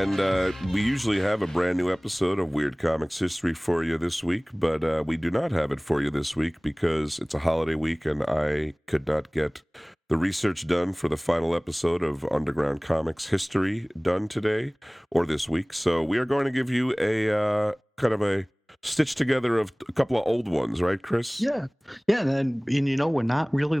And uh, we usually have a brand new episode of Weird Comics History for you this week, but uh, we do not have it for you this week because it's a holiday week and I could not get the research done for the final episode of Underground Comics History done today or this week. So we are going to give you a uh, kind of a stitch together of a couple of old ones, right, Chris? Yeah, yeah, and, and you know we're not really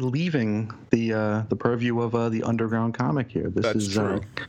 leaving the uh, the purview of uh, the underground comic here. This That's is true. Uh,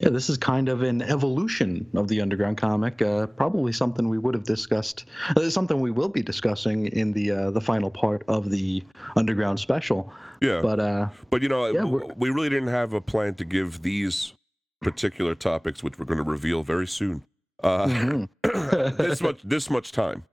yeah, this is kind of an evolution of the underground comic. Uh, probably something we would have discussed. Uh, something we will be discussing in the uh, the final part of the underground special. Yeah. But uh, But you know, Yeah, we're- really didn't have a plan to give these particular topics, which we're going to reveal very soon, uh, mhm. this much this much time.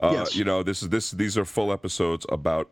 Uh, Yes. You know, this is this these are full episodes about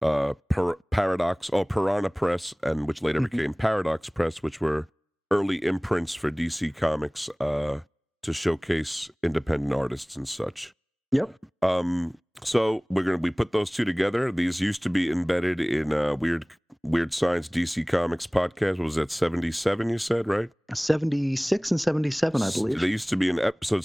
uh, par- Paradox, oh Piranha Press, and which later Mhm. became Paradox Press, which were early imprints for DC Comics uh, to showcase independent artists and such. yep. Um, so we're gonna we put those two together. These used to be embedded in uh, weird weird science DC Comics podcast. What was that seventy seven? You said right? Seventy six and seventy seven, I believe. They used to be in episode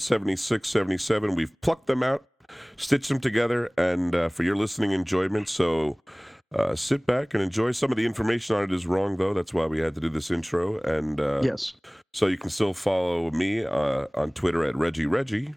76, 77. We've plucked them out, stitched them together, and uh, for your listening enjoyment. So uh, sit back and enjoy. Some of the information on it is wrong, though. That's why we had to do this intro. And uh, yes, so you can still follow me uh, on Twitter at Reggie Reggie.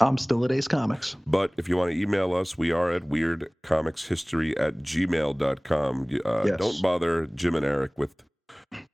I'm still at Ace Comics. But if you want to email us, we are at weirdcomicshistory at gmail.com. Uh, Yes. Don't bother Jim and Eric with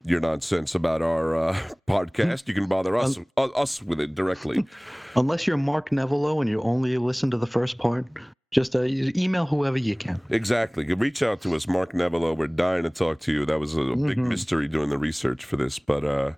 your nonsense about our uh, podcast. You can bother us, uh, us with it directly. Unless you're Mark Nevelow and you only listen to the first part, just uh, email whoever you can. exactly. Reach out to us, Mark Nevelow. We're dying to talk to you. That was a, a big mystery doing the research for this. But uh,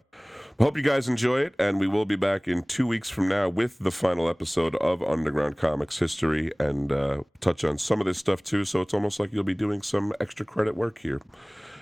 I hope you guys enjoy it. And we will be back in two weeks from now with the final episode of Underground Comics History and uh, touch on some of this stuff too. So it's almost like you'll be doing some extra credit work here.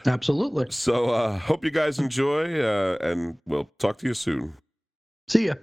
Absolutely. So uh, hope you guys enjoy, uh, and we'll talk to you soon. See ya.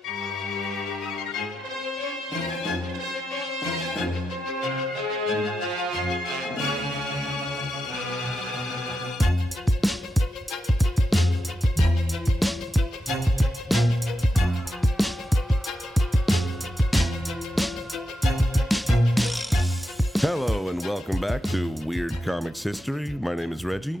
Comics History. My name is Reggie,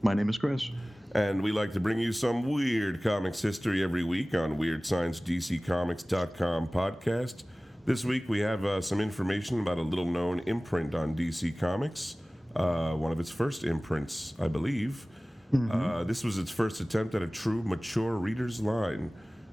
My name is Chris. and we like to bring you some weird comics history every week on Weird Science WeirdScienceDCComics.com podcast. This week we have uh, some information about a little known imprint on DC Comics, uh, one of its first imprints, I believe. Uh, this was its first attempt at a true mature reader's line.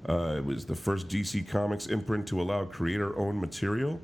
Uh, it was the first DC Comics imprint to allow creator owned material,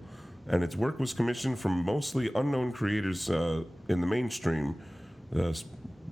and its work was commissioned from mostly unknown creators uh, in the mainstream, uh,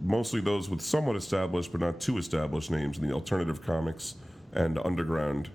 mostly those with somewhat established but not too established names in the alternative comics and underground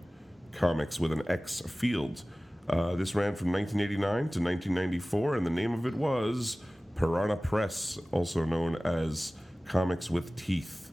comics with an X field. Uh, this ran from 1989 to 1994, and the name of it was Piranha Press, also known as Comics with Teeth.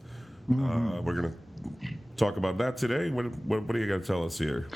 Uh, we're going to talk about that today. What, what, what do you got to tell us here?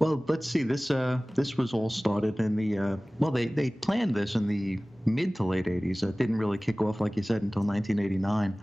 Well, let's see. This uh, this was all started in the uh, well, they they planned this in the mid to late '80s. It didn't really kick off, like you said, until 1989.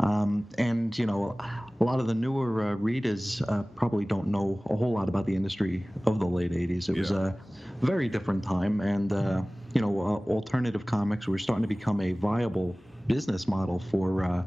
Um, and you know, a lot of the newer uh, readers uh, probably don't know a whole lot about the industry of the late '80s. It was a very different time, and uh, you know, uh, alternative comics were starting to become a viable business model for uh,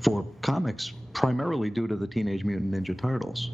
for comics, primarily due to the Teenage Mutant Ninja Turtles.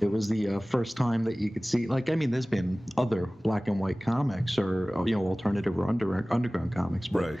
It was the uh, first time that you could see, like, I mean, there's been other black and white comics or, uh, you know, alternative or under, underground comics, but Right.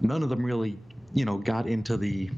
none of them really, you know, got into the,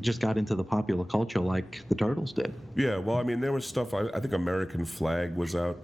just got into the popular culture like the Turtles did. Yeah, well, I mean, there was stuff. I, I think American Flagg was out,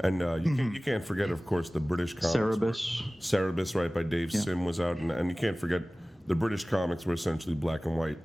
and uh, you, can, you can't forget, of course, the British comics. Cerebus. Cerebus, right, by Dave Yeah. Sim was out, and, and you can't forget the British comics were essentially black and white,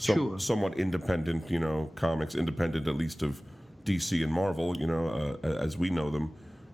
some, Sure. somewhat independent, you know, comics, independent at least of DC and Marvel, you know, uh, as we know them.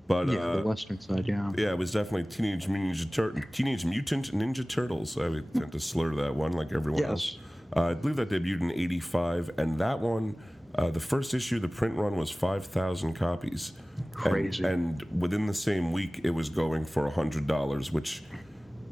But Yeah, uh, the Western side, yeah. yeah, it was definitely Teenage Mutant Ninja, Tur- Teenage Mutant Ninja Turtles. I would tend to slur that one like everyone Yes. else. Uh, I believe that debuted in '85, and that one, uh, the first issue, the print run was 5,000 copies. And- Crazy. And, within the same week, it was going for $100, which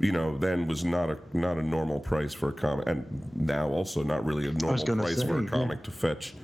you know, then was not a not a normal price for a comic, and now also not really a normal price for a say, comic to fetch.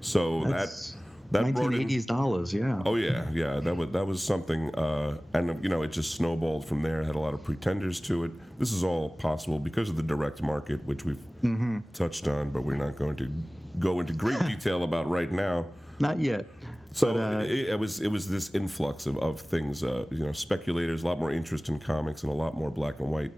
So That's that that brought in, 1980s dollars, yeah. Oh yeah, yeah. That was that was something, uh, and you know, it just snowballed from there. Had a lot of pretenders to it. This is all possible because of the direct market, which we've Mm-hmm. touched on, but we're not going to go into great detail about right now. Not yet. So But, uh, it, it was it was this influx of, of things. Uh, you know, speculators, a lot more interest in comics, and a lot more black and white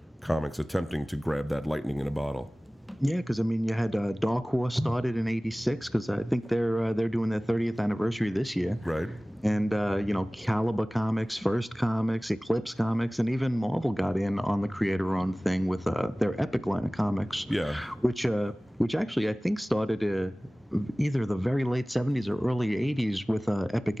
comics attempting to grab that lightning in a bottle. Yeah, because I mean, you had uh, Dark Horse started in '86 because I think they're uh, they're doing their 30th anniversary this year, Right. and uh, you know, Caliber Comics, First Comics, Eclipse Comics, and even Marvel got in on the creator-owned thing with uh, their Epic line of comics, Yeah. which uh, which actually I think started uh, either the very late '70s or early '80s with uh, Epic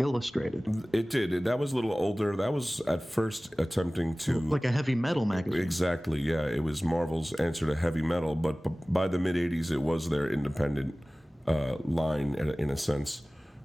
Illustrated, It did. That was a little older. That was at first attempting to like a heavy metal magazine. Exactly. Yeah, it was Marvel's answer to heavy metal, but by the mid '80s, it was their independent uh, line in a sense.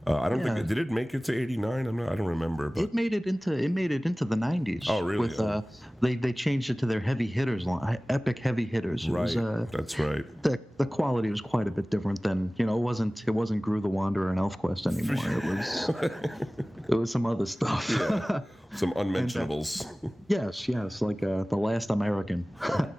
Uh, I don't Yeah. think did it make it to '89. I'm not. I don't remember. But It made it into it made it into the 90s. Oh, really? With uh, they they changed it to their heavy hitters line, Epic heavy hitters. It right, was, uh, that's right. the the quality was quite a bit different than you know it wasn't it wasn't Groo the Wanderer and ElfQuest anymore. It was it was some other stuff. Some unmentionables. yes, yes, like uh, the Last American.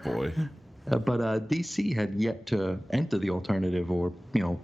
Boy. Uh, but uh, DC had yet to enter the alternative or you know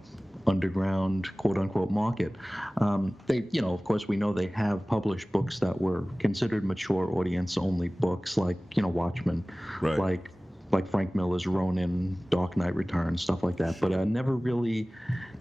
underground quote unquote market. Um, they you know of course we know they have published books that were considered mature audience only books like you know Watchmen, Right. like like Frank Miller's Ronin, Dark Knight Returns, stuff like that. But uh, never really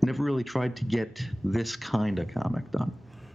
never really tried to get this kind of comic done.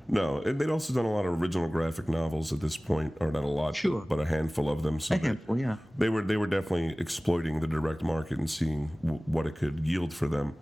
No, and they'd also done a lot of original graphic novels at this point, or not a lot, Sure. but a handful of them. So A they- handful, yeah. they were they were definitely exploiting the direct market and seeing w- what it could yield for them,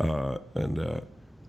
uh, and uh,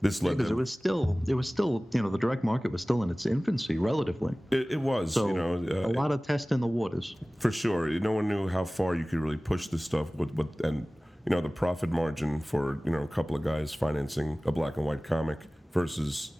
this led Because it was still it was still you know the direct market was still in its infancy relatively. It, it was, So you know, uh, a lot of test in the waters. For sure, no one knew how far you could really push this stuff. With, with and you know the profit margin for you know a couple of guys financing a black and white comic versus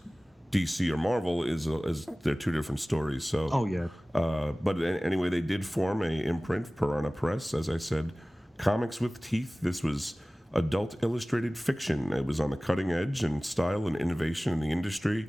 DC or Marvel is a, is they're two different stories. So, Oh yeah. uh, but anyway, they did form a imprint, Piranha Press, as I said, comics with teeth. This was adult illustrated fiction. It was on the cutting edge in style and innovation in the industry.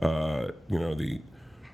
Uh, you know the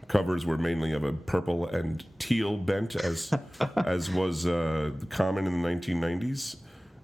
covers were mainly of a purple and teal bent, as as was uh, common in the 1990s,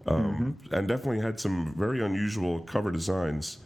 um, and definitely had some very unusual cover designs,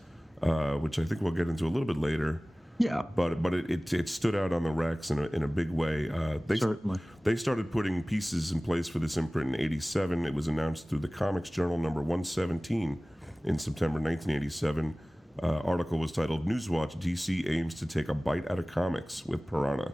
uh, which I think we'll get into a little bit later Yeah. but but it, it, it stood out on the racks in a, in a big way. Uh, they Certainly. they started putting pieces in place for this imprint in '87. It was announced through the Comics Journal number 117 in September 1987. Uh, article was titled "Newswatch: DC aims to take a bite out of comics with Piranha,"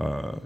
uh,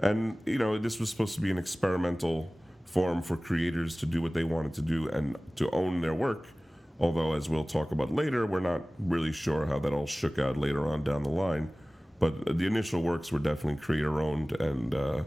and you know this was supposed to be an experimental forum for creators to do what they wanted to do and to own their work. Although, as we'll talk about later, we're not really sure how that all shook out later on down the line. But the initial works were definitely creator owned and, uh,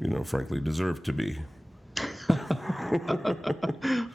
you know, frankly, deserved to be.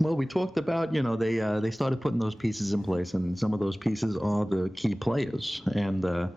Well, we talked about you know they uh, they started putting those pieces in place, and some of those pieces are the key players, and uh,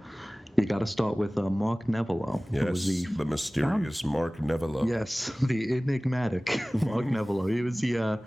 you got to start with uh, Mark Nevelow, who Yes, was the the mysterious Mark Nevelow. Yes, the enigmatic Mark Nevelow. He was the uh,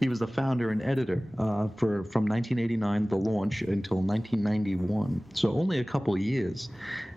he was the founder and editor uh, for from 1989 the launch until 1991. So only a couple years.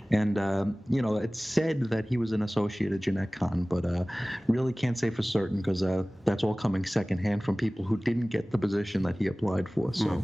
And uh, you know, it's said that he was an associate of Jenette Kahn, but uh, really can't say for certain because uh, that's all coming secondhand from people who didn't get the position that he applied for. So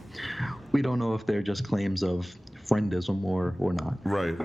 we don't know if they're just claims of friendism or or not. Right.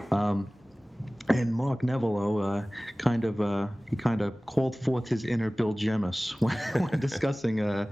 And Mark Nevelow uh, kind of uh, he kind of called forth his inner Bill Jemas when, when discussing uh,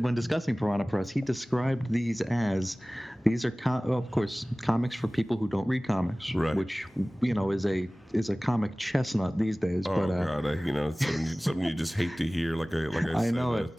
when discussing Piranha Press. He described these as these are co- well, of course comics for people who don't read comics, Right. which you know is a is a comic chestnut these days. oh, but uh, God. I, you know, something, something you just hate to hear. Like I, like I, I said, know uh, it.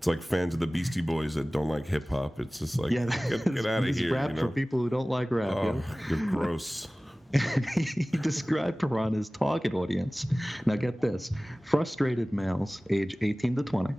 It's like fans of the Beastie Boys that don't like hip hop. It's just like, yeah, get, get out of here. rap You for people who don't like rap. yeah. Oh, you're gross. he described Piranha's target audience. Now, get this frustrated males age 18 to 20.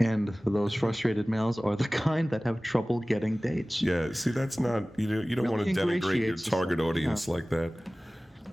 And those frustrated males are the kind that have trouble getting dates. Yeah, see, that's not you know you don't Really want to denigrate your target audience like that.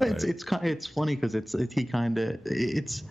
it's it's ki- it's funny because it's it, he kind of it's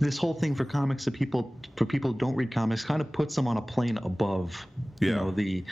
this whole thing for comics that people for people who don't read comics kind of puts them on a plane above you know the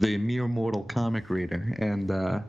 the mere mortal comic reader and uh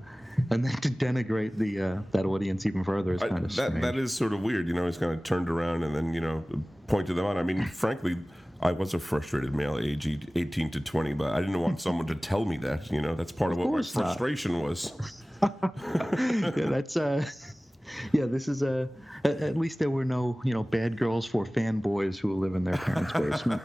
and then to denigrate the uh, that audience even further is I- kind of that that is sort of weird. You know, he's kind of turned around and then you know pointed them out. I mean, frankly, I was a frustrated male, aged 18 to 20, but I didn't want someone to tell me that. You know, that's part of, what my course not. frustration was. yeah, that's uh, yeah. This is a. At at least there were no, you know, bad girls for fanboys who live in their parents' basement.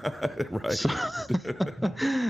right.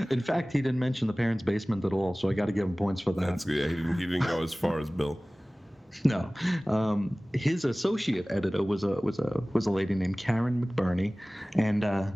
in fact, he didn't mention the parents' basement at all, so I got to give him points for that. That's good. Yeah, he didn't, he didn't go as far as Bill. No, um, his associate editor was a was a was a lady named Karen McBurney, and uh,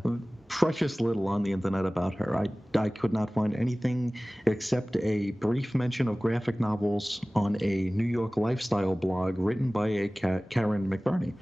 precious little on the internet about her. I I could not find anything except a brief mention of graphic novels on a New York lifestyle blog written by a Ka- Karen McBurney,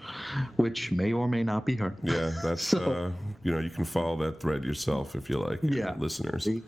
which may or may not be her. Yeah, that's So- uh, you know you can follow that thread yourself if you like. Yeah. listeners. You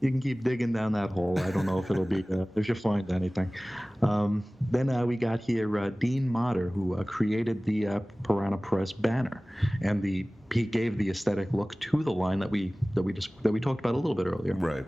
you can keep digging down that hole. I don't know if it'll be uh, if you find anything. Um, then uh, we got here uh, Dean Motter, who uh, created the uh, Piranha Press banner, and the he gave the aesthetic look to the line that we that we just that we talked about a little bit earlier. Right.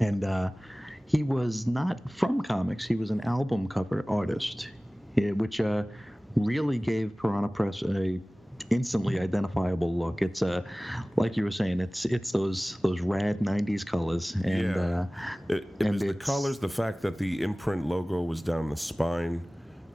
And uh, he was not from comics; he was an album cover artist, eh, which uh, really gave Piranha Press a instantly identifiable look. It's uh, like you were saying, it's it's those those rad '90s colors, and Yeah. uh, It, it and was the colors, the fact that the imprint logo was down the spine.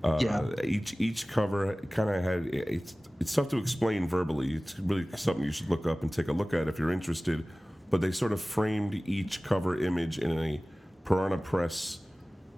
Uh, Yeah. Each each cover kind of had it's it's tough to explain verbally. It's really something you should look up and take a look at if you're interested. But they sort of framed each cover image in a Piranha Press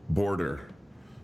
border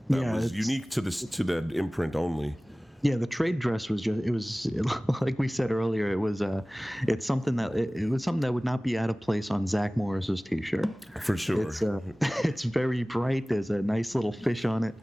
that Yeah, was unique to this to that imprint only. Yeah, the trade dress was just it was like we said earlier, it was uh it's something that it, it was something that would not be out of place on Zach Morris's t-shirt. For sure. It's uh it's very bright, there's a nice little fish on it.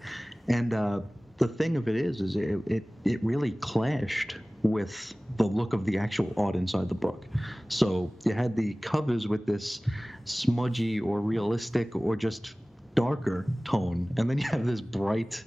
And uh the thing of it is is it it, it really clashed with the look of the actual art inside the book. So you had the covers with this smudgy or realistic or just darker tone, and then you have this bright,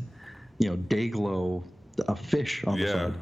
you know, day glow a fish on the Yeah, side.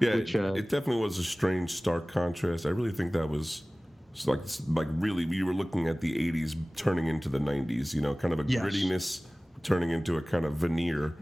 yeah. Which, it, uh, it definitely was a strange, stark contrast. I really think that was it's like like really we were looking at the '80s turning into the '90s. You know, kind of a Yes. grittiness turning into a kind of veneer.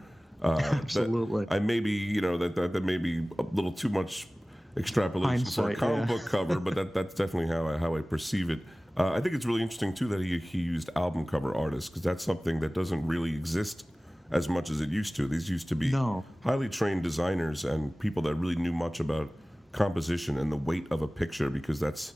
Uh, Absolutely. I maybe you know that, that that may be a little too much extrapolation for a comic yeah. book cover, but that that's definitely how I how I perceive it. Uh, I think it's really interesting too that he he used album cover artists because that's something that doesn't really exist as much as it used to. These used to be No. highly trained designers and people that really knew much about composition and the weight of a picture because that's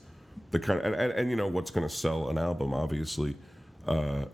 the kind of, and, and, and you know what's going to sell an album obviously uh,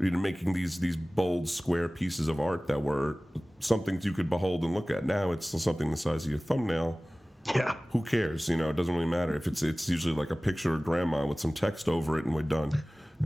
you know making these these bold square pieces of art that were something you could behold and look at now it's something the size of your thumbnail Yeah. who cares you know it doesn't really matter if it's it's usually like a picture of grandma with some text over it and we're done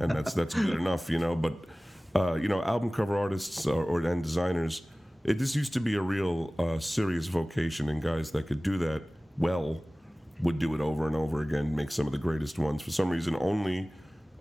and that's that's good enough you know but uh, you know album cover artists or, or and designers it this used to be a real uh, serious vocation and guys that could do that well would do it over and over again make some of the greatest ones. For some reason only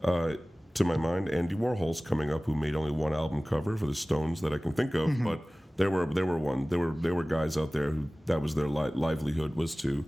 uh, to my mind Andy Warhol's coming up who made only one album cover for the Stones that I can think of but there were there were one. There were there were guys out there who that was their li- livelihood was to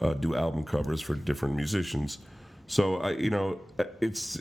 uh, do album covers for different musicians. So I, you know, it's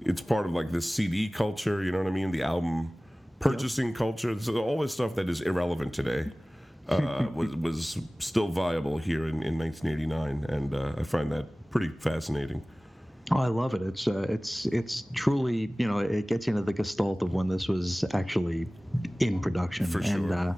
it's part of like the CD culture. You know what I mean? The album purchasing culture. So all this stuff that is irrelevant today uh, was was still viable here in, in 1989, and uh, I find that pretty fascinating. Oh, I love it. It's uh, it's it's truly you know it gets you into the gestalt of when this was actually in production. For And sure. uh,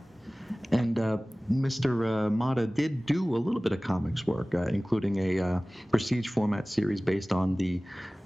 and uh, Mr. Uh, Motter did do a little bit of comics work, uh, including a uh, prestige format series based on the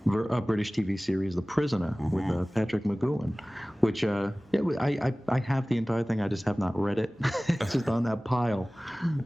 uh, British TV series The Prisoner with uh, Patrick McGoohan, which uh, yeah, I, I I have the entire thing. I just have not read it. it's just on that pile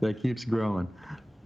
that keeps growing.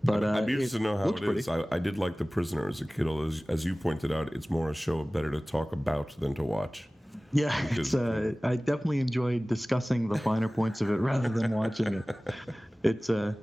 But uh, I'd be interested to know how it is. I, I did like The Prisoner as a kid, although as, as you pointed out, it's more a show better to talk about than to watch. Yeah, it's, uh, I definitely enjoyed discussing the finer points of it rather than watching it. It's uh,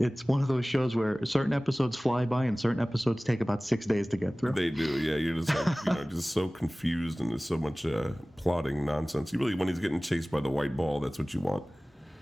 it's one of those shows where certain episodes fly by and certain episodes take about six days to get through. They do, yeah. You're just like, you know, just so confused, and there's so much uh, plotting nonsense. You really, when he's getting chased by the white ball, that's what you want.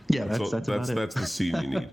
Yeah, that's that's, that's, it. that's the scene you need.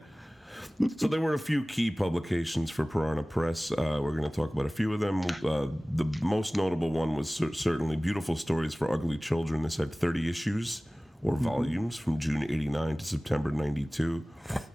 so there were a few key publications for Piranha Press. Uh, we're going to talk about a few of them. Uh, the most notable one was cer- certainly Beautiful Stories for Ugly Children. This had 30 issues or volumes from June 89 to September 92.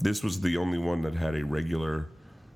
This was the only one that had a regular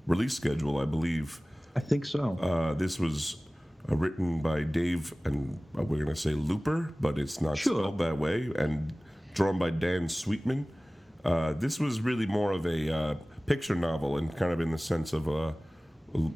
release schedule, I believe. I think so. Uh, this was uh, written by Dave, and uh, we're going to say Looper, but it's not Sure. spelled that way, and drawn by Dan Sweetman. Uh, this was really more of a uh, picture novel, and kind of in the sense of uh,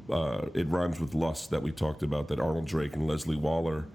uh, it rhymes with lust that we talked about, that Arnold Drake and Leslie Waller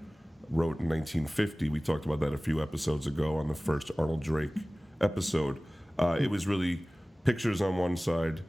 wrote in 1950. We talked about that a few episodes ago on the first Arnold Drake episode. Uh, it was really pictures on one side,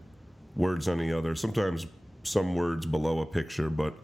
words on the other. Sometimes some words below a picture, but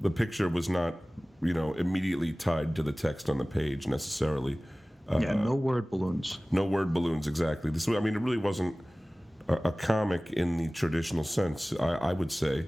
the picture was not, you know, immediately tied to the text on the page necessarily. Uh, yeah, no word balloons. no word balloons exactly. This, I mean, it really wasn't a, a comic in the traditional sense. I, I would say.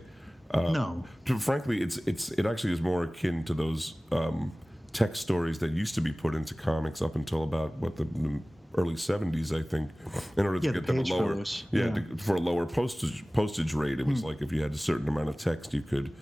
Uh, no. To, frankly, it's it's it actually is more akin to those um, text stories that used to be put into comics up until about what the, the early '70s, I think, in order to Yeah, the get them a lower yeah, Yeah. to- for a lower postage postage rate. It was like if you had a certain amount of text, you could.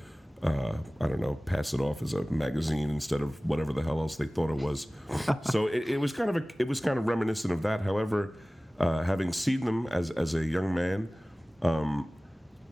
Uh, I don't know, pass it off as a magazine instead of whatever the hell else they thought it was. so it, it was kind of a, it was kind of reminiscent of that. However, uh, having seen them as as a young man, um,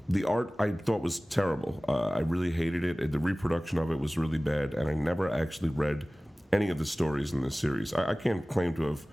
the art I thought was terrible. Uh, I really hated it. The reproduction of it was really bad, and I never actually read any of the stories in this series. I, I can't claim to have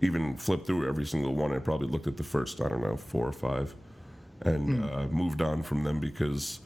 even flipped through every single one. I probably looked at the first, I don't know, four or five, and uh, moved on from them because,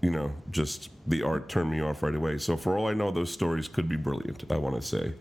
you know, just the art turned me off right away. So for all I know, those stories could be brilliant. I want to say.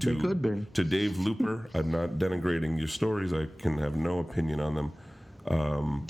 To, They could be. To Dave Louapre, I'm not denigrating your stories. I can have no opinion on them. Um,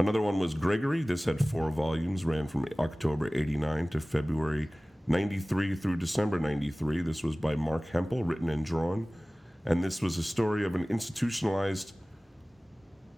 Another one was Gregory. This had four volumes, ran from October 89 to February 93 through December 93. This was by Marc Hempel, written and drawn. And this was a story of an institutionalized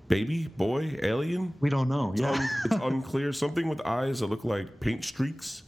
baby, boy, alien. We don't know. Yeah. Un- it's unclear. Something with eyes that look like paint streaks,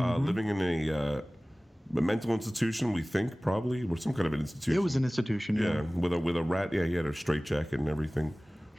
uh, living in a, uh, a mental institution, we think, probably, or some kind of an institution. It was an institution. Yeah. Yeah, with a with a rat. Yeah, he had a straitjacket and everything.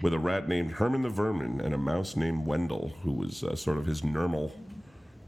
With a rat named Herman the Vermin and a mouse named Wendell, who was uh, sort of his normal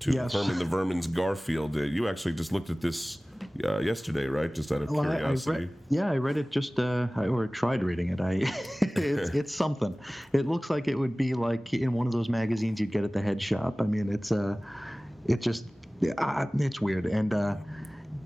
to Yes. Herman the Vermin's Garfield. Uh, you actually just looked at this uh, yesterday, right? Just out of Well, I, I curiosity. read, yeah, I read it just, uh, I, or tried reading it. I, it's, it's something. It looks like it would be like in one of those magazines you'd get at the head shop. I mean, it's, uh, it just, uh, it's weird. And uh,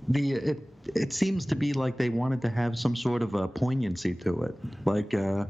the, it, it seems to be like they wanted to have some sort of a poignancy to it. Like uh,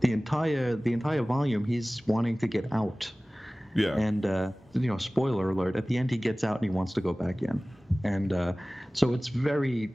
the entire, the entire volume, he's wanting to get out. yeah, And uh, you know, spoiler alert: at the end, he gets out and he wants to go back in, and uh, so it's very.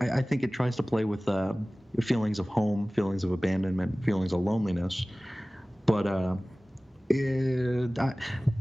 I, I think it tries to play with uh, feelings of home, feelings of abandonment, feelings of loneliness, but uh, it, I,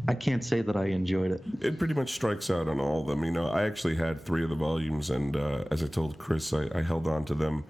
I can't say that I enjoyed it. it pretty much strikes out on all of them. You know, I actually had three of the volumes, and uh, as I told Chris, I, I held on to them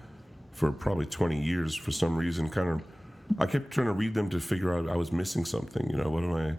for probably 20 years for some reason. Kind of, I kept trying to read them to figure out I was missing something. You know, what am I?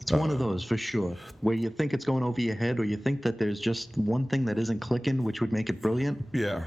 It's one of those for sure, where you think it's going over your head, or you think that there's just one thing that isn't clicking, which would make it brilliant. Yeah.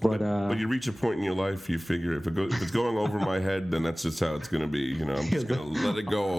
But uh, But you reach a point in your life, you figure if it goes, if it's going over my head, then that's just how it's going to be. You know, I'm just going to let it go.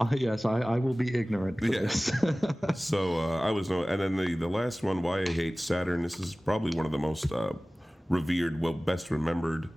uh, yes, I, I will be ignorant this. so uh, I was no, and then the the last one, why I hate Saturn. This is probably one of the most uh, revered, well, best remembered.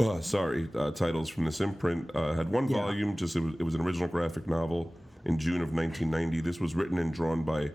Uh, sorry, uh, titles from this imprint uh, had one Yeah. volume. Just it was, it was an original graphic novel in June of 1990. This was written and drawn by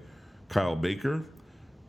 Kyle Baker.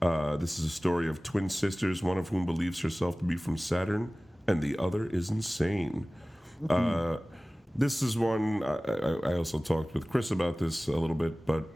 Uh, this is a story of twin sisters, one of whom believes herself to be from Saturn, and the other is insane. Uh, this is one I, I, I also talked with Chris about this a little bit, but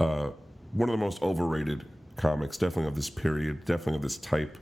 uh, one of the most overrated comics, definitely of this period, definitely of this type.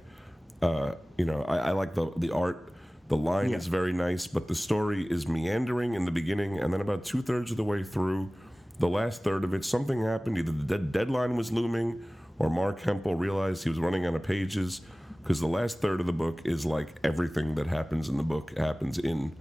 Uh, you know, I, I like the the art. The line Yeah. is very nice, but the story is meandering in the beginning, and then about two thirds of the way through, the last third of it, something happened. Either the dead deadline was looming, or Marc Hempel realized he was running out of pages. Because the last third of the book is like everything that happens in the book happens in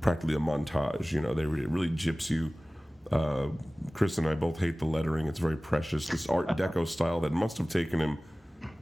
practically a montage. You know, they re- really gyps you. Uh, Chris and I both hate the lettering. It's very precious. This Art Deco style that must have taken him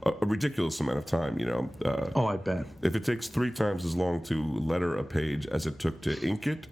a, a ridiculous amount of time. You know, uh, Oh, I bet. if it takes three times as long to letter a page as it took to ink it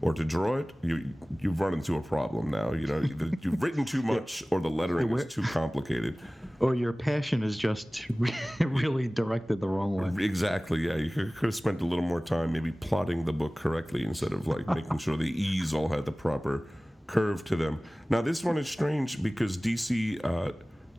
or to draw it, you you've run into a problem now. You know, either you've written too much or the lettering where- is too complicated. Or your passion is just really directed the wrong way. Exactly. Yeah, you could, could have spent a little more time maybe plotting the book correctly instead of like making sure the E's all had the proper curve to them. Now this one is strange because DC uh,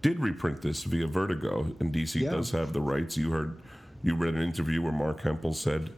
did reprint this via Vertigo, and DC Yeah. does have the rights. You heard, you read an interview where Marc Hempel said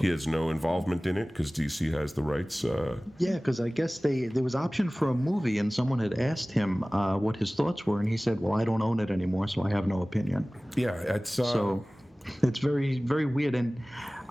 he has no involvement in it because DC has the rights. Uh, Yeah, because I guess they there was option for a movie, and someone had asked him uh, what his thoughts were, and he said, "Well, I don't own it anymore, so I have no opinion." yeah, it's uh, So it's very very weird. And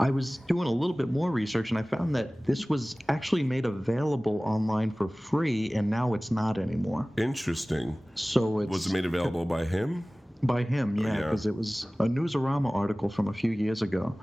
I was doing a little bit more research, and I found that this was actually made available online for free, and now it's not anymore. interesting. So it Was it made available by him? by him, yeah, yeah. because it was a Newsarama article from a few years ago,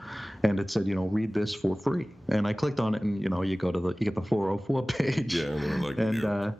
and it said, you know, read this for free. And I clicked on it, and you know, you go to the you get the 404 page. Yeah, and like, and "Yeah." uh,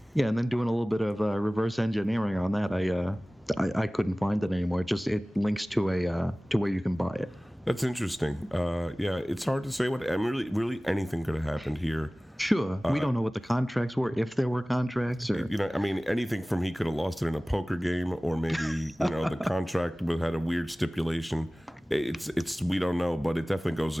yeah, and then doing a little bit of uh, reverse engineering on that, I, uh, I I couldn't find it anymore. It just it links to a uh, to where you can buy it. That's interesting. Uh, yeah, it's hard to say what. I mean, really, really, anything could have happened here. Sure, we don't know what the contracts were, if there were contracts, or You know, I mean, anything from he could have lost it in a poker game, or maybe you know the contract had a weird stipulation. It's it's we don't know, but it definitely goes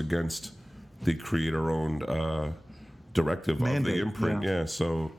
against the creator-owned uh, directive of the imprint. yeah. Yeah. So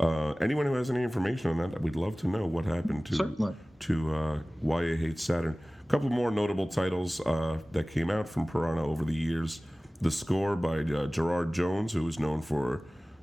uh, anyone who has any information on that, we'd love to know what happened to Certainly. to uh, Why I Hate Saturn. A couple more notable titles uh, that came out from Piranha over the years. The Score by uh, Gerard Jones, who is known for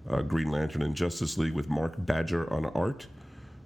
uh, Green Lantern and Justice League with Mark Badger on art.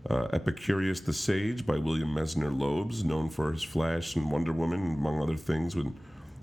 Uh, Epicurus the Sage by William Messner Loebs, known for his Flash and Wonder Woman, among other things, with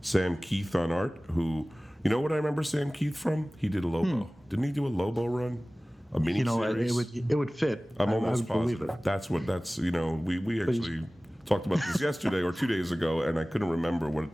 Sam Kieth on art, who, you know what I remember Sam Kieth from? He did a Lobo. Didn't he do a Lobo run? A mini Hmm. you know, series? it would it would fit. I'm I- I almost believe positive. it. That's what that's you know we we actually talked about this yesterday or two days ago, and I couldn't remember what.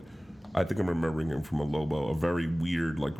I think I'm remembering him from a Lobo, a very weird like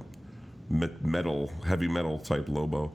me- metal, heavy metal type Lobo.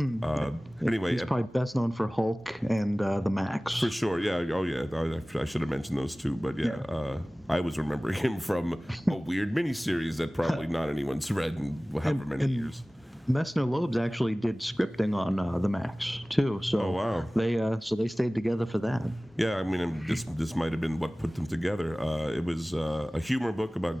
Uh, anyway, Hmm. He's probably best known for Hulk and uh, the Maxx. for sure, yeah. Oh, yeah. I, I should have mentioned those two, but yeah, Uh, I was remembering him from a weird miniseries that probably not anyone's read in however many and- years. Messner Loebs actually did scripting on uh, the Maxx too. So Oh, wow. they uh, so they stayed together for that. Yeah, I mean, this this might have been what put them together. Uh, it was uh, a humor book about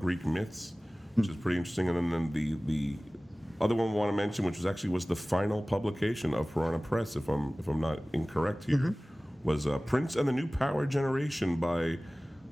Greek myths, which is pretty interesting. And then, the the other one I want to mention, which was actually was the final publication of Piranha Press, if I'm if I'm not incorrect here, was uh, Prince and the New Power Generation by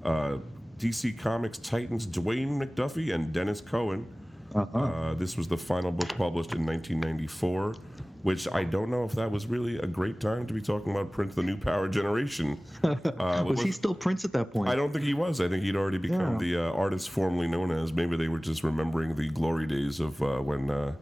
uh, DC Comics titans Dwayne McDuffie and Denys Cowan. Uh, this was the final book published in 1994, which I don't know if that was really a great time to be talking about Prince, the New Power Generation. Uh, Was he still Prince at that point? I don't think he was. I think he'd already become Yeah. the uh, artist formerly known as. Maybe they were just remembering the glory days of uh, when, uh,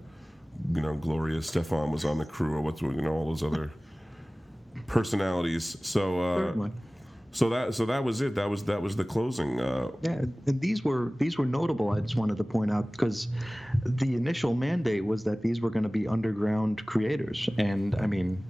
you know, Gloria Stefan was on the crew, or what's you know all those other personalities. So, uh. So that so that was it. That was that was the closing. Uh, Yeah, and these were these were notable. I just wanted to point out because the initial mandate was that these were going to be underground creators, and I mean,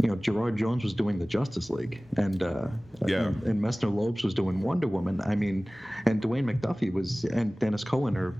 you know, Gerard Jones was doing the Justice League, and uh, Yeah. and, and Messner Loebs was doing Wonder Woman. I mean, and Dwayne McDuffie was and Denys Cowan are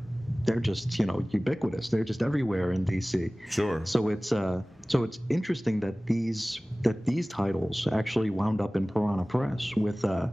they're just you know ubiquitous. They're just everywhere in DC. sure. So it's uh, so it's interesting that these that these titles actually wound up in Piranha Press with uh,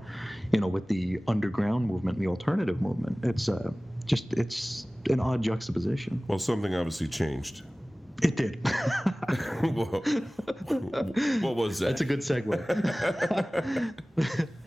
you know with the underground movement and the alternative movement. It's uh, just it's an odd juxtaposition. Well, something obviously changed. It did. What was that? That's a good segue.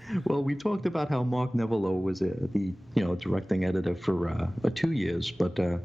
well, we talked about how Mark Nevelow was uh, the you know directing editor for uh, two years, but uh,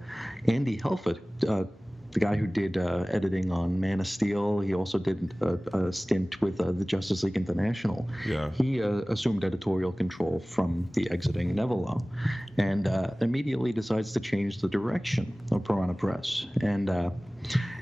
Andy Helfer, uh, the guy who did uh, editing on Man of Steel, he also did a, a stint with uh, the Justice League International. Yeah. He uh, assumed editorial control from the exiting Nevelow, and uh, immediately decides to change the direction of Piranha Press. And uh,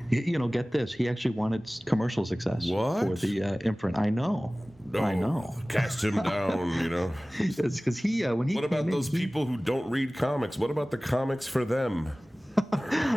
you know, get this, he actually wanted commercial success for the uh, imprint. I know. I Oh, know. Cast him down, you know. Because he, uh, when he What about in, those he- people who don't read comics? What about the comics for them?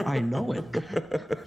I know it.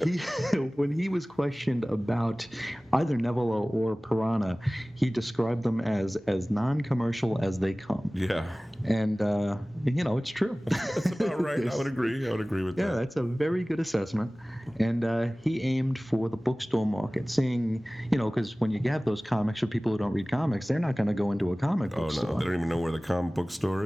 He, when he was questioned about either Neville or Piranha, he described them as as non-commercial as they come. Yeah, And uh, you know, it's true. that's about right. I would agree. I would agree with Yeah, that. Yeah, that's a very good assessment. And uh, he aimed for the bookstore market, seeing, you know, because when you have those comics for people who don't read comics, they're not going to go into a comic book Oh no, store. they don't even know where the comic book store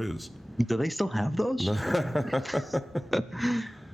is. Do they still have those?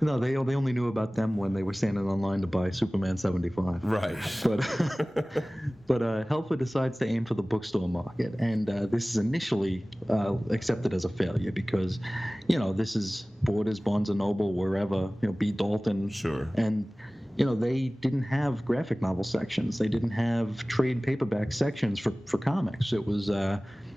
no, they, they only knew about them when they were standing online to buy Superman 75. Right. But but uh, Helfer decides to aim for the bookstore market, and uh, this is initially uh, accepted as a failure because, you know, this is Borders, Barnes and Noble, wherever, you know, B. Dalton, Sure. and you know they didn't have graphic novel sections. They didn't have trade paperback sections for for comics. It was. Uh,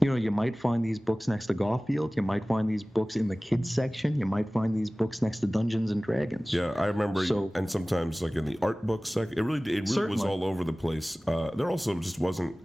you know, you might find these books next to Garfield. You might find these books in the kids section. You might find these books next to Dungeons and Dragons. Yeah, I remember, So- and sometimes like in the art book section, it really, it really was all over the place. Uh, there also just wasn't,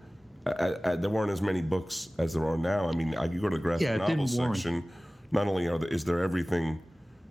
uh, uh, there weren't as many books as there are now. I mean, I could go to the graphic Yeah, novel section. Not only are there, is there everything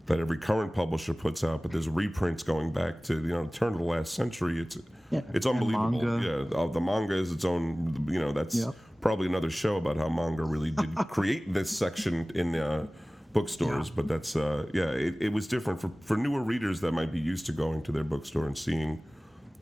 that every current publisher puts out, but there's reprints going back to you know turn of the last century. It's Yeah, it's unbelievable. Yeah, uh, the manga is its own. You know, that's Yep. Probably another show about how manga really did create this section in uh, bookstores. But that's uh, yeah, it, it was different for for newer readers that might be used to going to their bookstore and seeing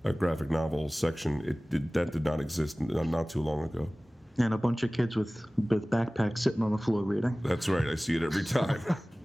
a graphic novel section. It did, that did not exist not too long ago. and a bunch of kids with with backpacks sitting on the floor reading. That's right. I see it every time.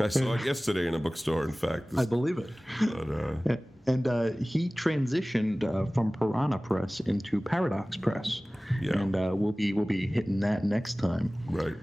I saw it yesterday in a bookstore. In fact, I believe it. but, uh, And uh, he transitioned uh, from Piranha Press into Paradox Press, Yeah. and uh, we'll be we'll be hitting that next time. right.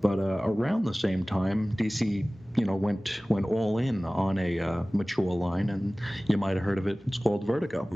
But uh, around the same time, DC, you know, went went all in on a uh, mature line, and you might have heard of it. It's called Vertigo,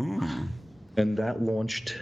and that launched.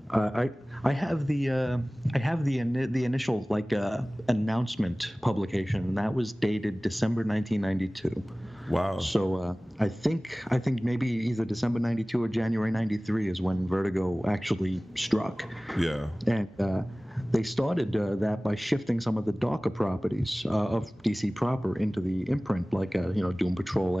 Uh, I I have the uh, I have the the initial like uh, announcement publication, and that was dated December 1992. Wow. So uh, I think I think maybe either December '92 or January '93 is when Vertigo actually struck, Yeah. and uh, they started uh, that by shifting some of the darker properties uh, of DC proper into the imprint, like uh, you know Doom Patrol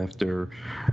after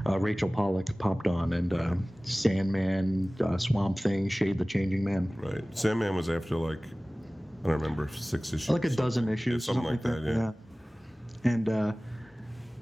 uh, Rachel Pollack popped on, and uh, Sandman, uh, Swamp Thing, Shade the Changing Man, Right. Sandman was after like I don't remember six issues. like a dozen issues, something like that, yeah. And uh,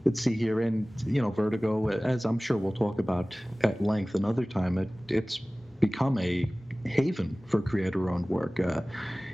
let's see here, and you know, Vertigo, as I'm sure we'll talk about at length another time, it, it's become a haven for creator-owned work. Uh,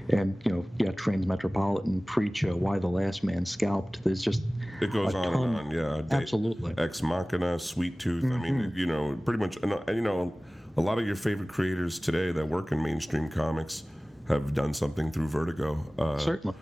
and you know, yeah, Transmetropolitan, Preach, uh, Y the Last Man Scalped. There's just It goes on and on. Yeah. They- Absolutely. Ex Machina, Sweet Tooth. I mean, Mm-hmm. you know, pretty much. And you know, a lot of your favorite creators today that work in mainstream comics have done something through Vertigo. Uh, Certainly.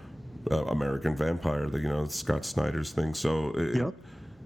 Uh, American Vampire, the, you know, Scott Snyder's thing. So it, Yep.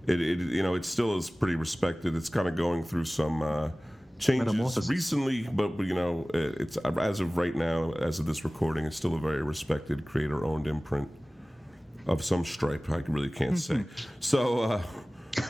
it, it, you know, it still is pretty respected. It's kind of going through some uh, changes recently, but you know, it, it's as of right now, as of this recording, it's still a very respected creator-owned imprint of some stripe. I really can't say. So, uh,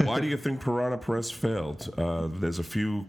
why do you think Piranha Press failed? Uh, there's a few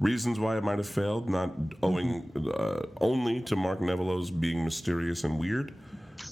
reasons why it might have failed, not owing uh, only to Mark Nevelow's being mysterious and weird.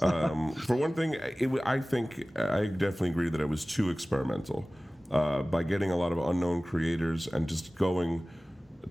Um, for one thing, it, I think I definitely agree that it was too experimental. Uh, by getting a lot of unknown creators and just going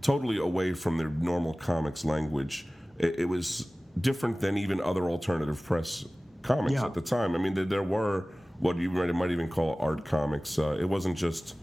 totally away from their normal comics language, it, it was different than even other alternative press comics Yeah. at the time. I mean, there, there were what you might, might even call art comics. Uh, it wasn't just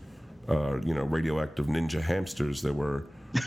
uh, you know radioactive ninja hamsters. There were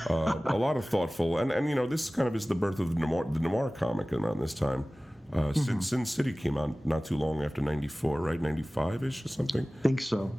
uh, a lot of thoughtful and, and you know this kind of is the birth of the noir, the noir comic around this time. Uh, Sin, Sin City came out not too long after '94, right? '95 ish or something. I think so.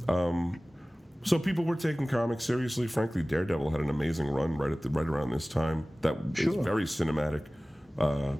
So people were taking comics seriously. Frankly, Daredevil had an amazing run right at the right around this time. That is Sure. very cinematic, uh,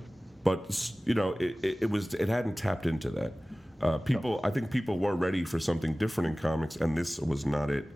but you know it, it, it was it hadn't tapped into that. Uh, people, I think people were ready for something different in comics, and this was not it.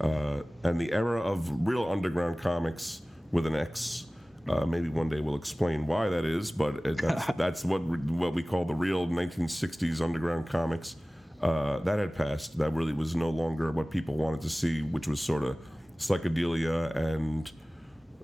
Uh, and the era of real underground comics with an X. Uh, maybe one day we'll explain why that is, but that's, that's what we- what we call the real 1960s underground comics. Uh, that had passed. That really was no longer what people wanted to see, which was sort of psychedelia and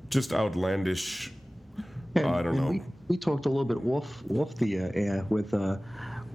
just outlandish. And, I don't know. We, we talked a little bit off off the uh, air with uh,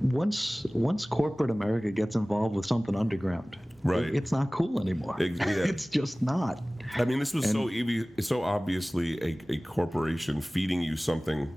once once corporate America gets involved with something underground, Right. It's not cool anymore. Ex- yeah. it's just not. I mean, this was so evi- so obviously a, a corporation feeding you something,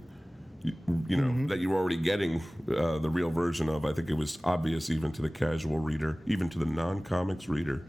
you, you know, Mm-hmm. that you're already getting uh, the real version of. I think it was obvious even to the casual reader, even to the non-comics reader.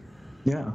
Yeah.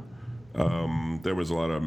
Um, there was a lot of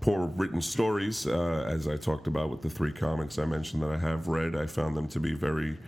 poor written stories, uh, as I talked about with the three comics I mentioned that I have read. I found them to be very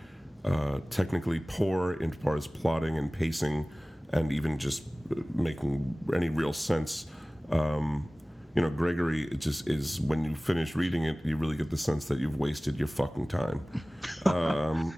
uh, technically poor in far as plotting and pacing, and even just uh, making any real sense. Um, you know, Gregory it just is when you finish reading it, you really get the sense that you've wasted your fucking time. Um,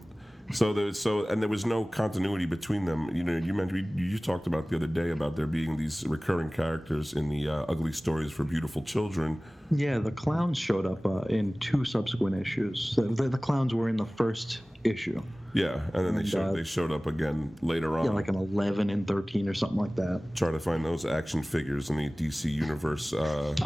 so there's so and there was no continuity between them. You know, you mentioned you, you talked about the other day about there being these recurring characters in the uh, ugly stories for beautiful children. Yeah, the clowns showed up uh, in two subsequent issues. The, the, the clowns were in the first issue. Yeah, and then they showed uh, they showed up again later on. Yeah, like an 11 and 13 or something like that. try to find those action figures in the DC universe. Uh,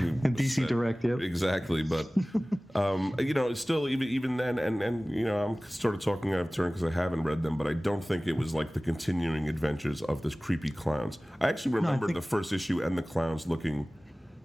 And DC Direct, yep. Exactly, but um, you know, still even even then, and and you know, I'm sort of talking out of turn because I haven't read them, but I don't think it was like the continuing adventures of this creepy clowns. I actually remember think- the first issue and the clowns looking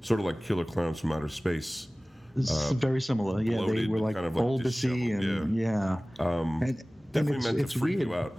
sort of like killer clowns from outer space. It's very similar. Yeah, they Uh, were like, kind of like bulbousy disheveled, and yeah. and, and Definitely it's, meant it's to freak weird. you out.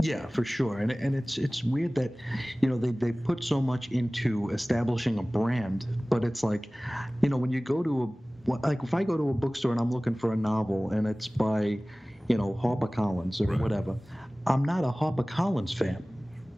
Yeah, for sure. And and it's it's weird that you know they, they put so much into establishing a brand, but it's like, you know, when you go to a like if I go to a bookstore and I'm looking for a novel and it's by, you know, Harper Collins or Right. whatever, I'm not a Harper Collins fan.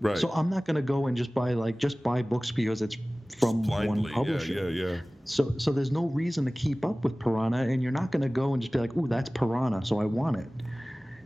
Right. So I'm not going to go and just buy like just buy books because it's from Blindly, one publisher. yeah, yeah, yeah. So so there's no reason to keep up with Piranha, and you're not going to go and just be like, "Ooh, that's Piranha," so I want it.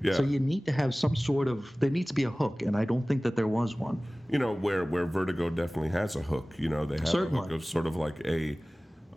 Yeah. So you need to have some sort of there needs to be a hook, and I don't think that there was one. you know where where Vertigo definitely has a hook. You know they have a hook of sort of like a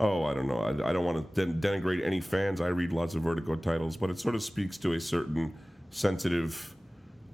oh I don't know I, I don't want to den- denigrate any fans. I read lots of Vertigo titles, but it sort of speaks to a certain sensitive,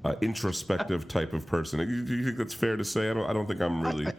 uh, introspective type of person. Do you think that's fair to say? I don't I don't think I'm really.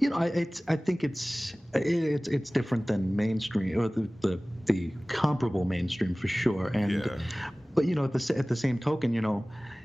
You know, I it's I think it's it's it's different than mainstream or the, the the comparable mainstream for sure. And Yeah. but you know at the at the same token, you know.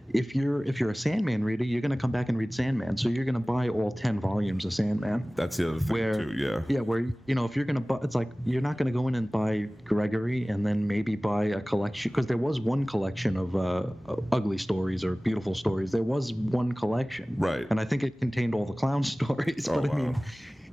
If you're if you're a Sandman reader, you're going to come back and read Sandman, so you're going to buy all ten volumes of Sandman. That's the other thing where too. Yeah. yeah where you know if you're gonna buy it's like you're not gonna go in and buy gregory and then maybe buy a collection because there was one collection of uh, ugly stories or beautiful stories there was one collection Right. and i think it contained all the clown stories Oh, but i mean wow.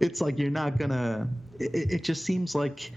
it's like you're not gonna it, it just seems like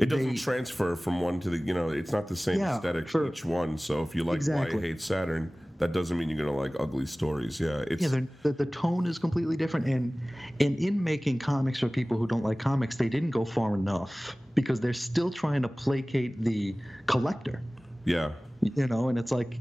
It doesn't they- transfer from one to the you know it's not the same Yeah, aesthetic for- each one. So if you like Exactly. Why I Hate Saturn, that doesn't mean you're gonna like ugly stories. Yeah. It's yeah, the, the tone is completely different, and and in making comics for people who don't like comics, they didn't go far enough because they're still trying to placate the collector. yeah. you know and it's like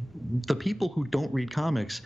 the people who don't read comics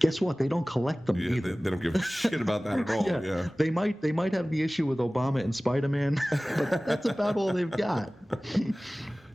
guess what they don't collect them Yeah, they, either they don't give a shit about that at all. yeah, yeah. they might they might have the issue with obama and spider-man but that's about all they've got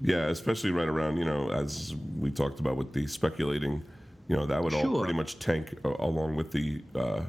Yeah, especially right around, you know, as we talked about with the speculating, you know, that would all pretty much tank uh, along with the uh,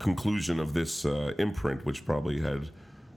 conclusion of this uh, imprint, which probably had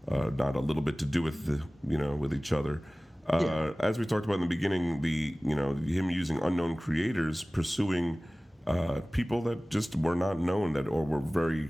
uh, not a little bit to do with the, you know, with each other. Uh, Yeah. As we talked about in the beginning, the, you know, him using unknown creators, pursuing uh, people that just were not known that or were very,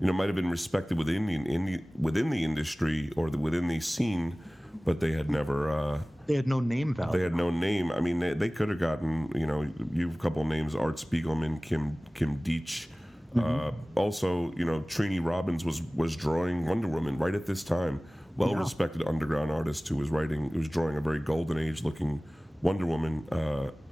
you know, might have been respected within the, in the within the industry or the, within the scene, but they had never. Uh, they had no name value they had no name. I mean, they, they could have gotten, you know, you have a couple names: Art Spiegelman, Kim Kim Deitch. Uh, also, you know, Trina Robbins was was drawing Wonder Woman right at this time. Well-respected underground artist who was writing, who was drawing a very golden age-looking Wonder Woman.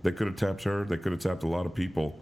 Uh, they could have tapped her. They could have tapped a lot of people.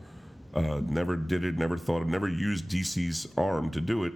Uh, never did it. Never thought of. Never used DC's arm to do it.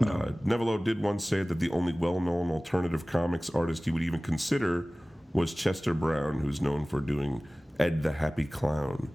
Uh, Nevelow did once say that the only well-known alternative comics artist he would even consider was Chester Brown, who's known for doing Ed the Happy Clown.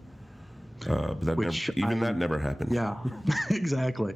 Uh, but that Which never, even I- that never happened. yeah exactly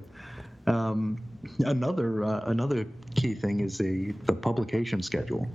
um, another uh, another key thing is the the publication schedule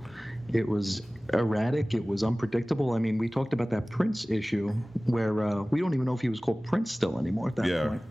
it was erratic it was unpredictable i mean we talked about that prince issue where uh, we don't even know if he was called prince still anymore at that Yeah. point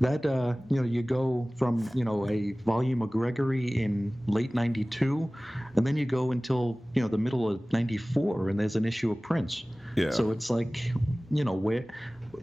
that uh, you know you go from you know a volume of gregory in late 92 and then you go until you know the middle of 94 and there's an issue of prince Yeah. so it's like you know where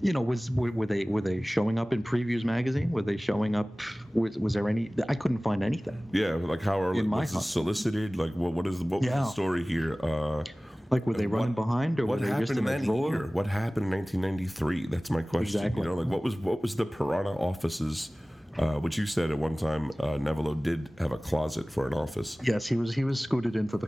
you know, was were, were they were they showing up in Previews magazine? Were they showing up? Was, was there any? I couldn't find anything. Yeah, like how are In my was hunt. solicited? Like what what is the what was Yeah. the story here? Uh, Like, were they running what- behind, or what were they just happened in that drawer? year? What happened in 1993? That's my question. Exactly. You know, like what was what was the Piranha offices? Uh, which you said at one time, uh, Nevelow did have a closet for an office, Yes, he was. He was scooted into the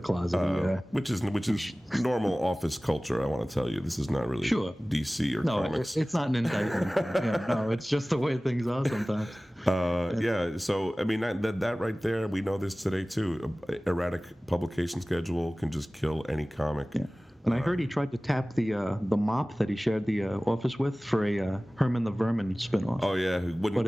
closet. uh, yeah. which is which is normal office culture. I want to tell you, this is not really Sure. DC or No, comics. it, it's not an indictment. yeah, no, it's just the way things are sometimes. Uh, yeah, so I mean that, that that right there, we know this today too. Erratic publication schedule can just kill any comic. Yeah. And I heard he tried to tap the uh, the mop that he shared the uh, office with for a uh, Herman the Vermin spinoff. Oh yeah, wouldn't but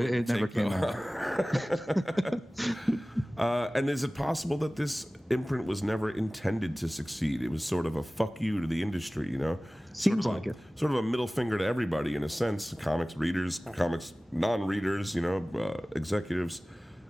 it, it never came out. Uh, and is it possible that this imprint was never intended to succeed? It was sort of a fuck you to the industry, you know? Seems Sort of like a- it. Sort of a middle finger to everybody in a sense. Comics readers, comics non-readers, you know, uh, executives.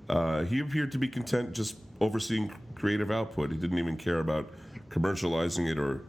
Uh, he appeared to be content just overseeing creative output. He didn't even care about commercializing it or,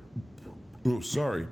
oh, sorry,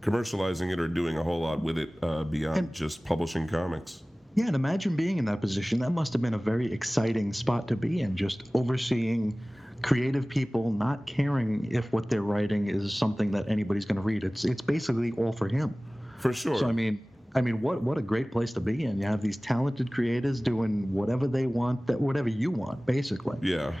commercializing it or doing a whole lot with it uh, beyond just publishing comics. Yeah, and imagine being in that position. That must have been a very exciting spot to be in, just overseeing creative people, not caring if what they're writing is something that anybody's going to read. It's it's basically all for him. For sure. So I mean, I mean, what what a great place to be in. You have these talented creators doing whatever they want, that whatever you want, basically. yeah.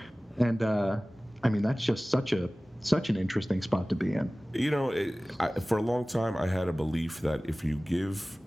And uh, I mean, that's just such a such an interesting spot to be in. You know, it, I, for a long time, I had a belief that if you give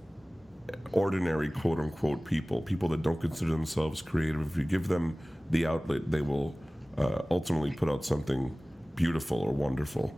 ordinary quote unquote people, people that don't consider themselves creative, if you give them the outlet, they will uh, ultimately put out something beautiful or wonderful.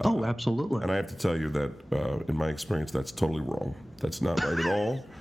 Oh, absolutely. And I have to tell you that, uh, in my experience, that's totally wrong. That's not right at all.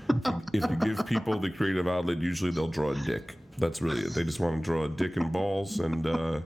If you, if you give people the creative outlet, usually they'll draw a dick. That's really it. They just want to draw a dick and balls and uh,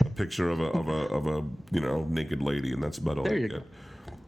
a picture of a, of a of a you know naked lady, and that's about all There you get.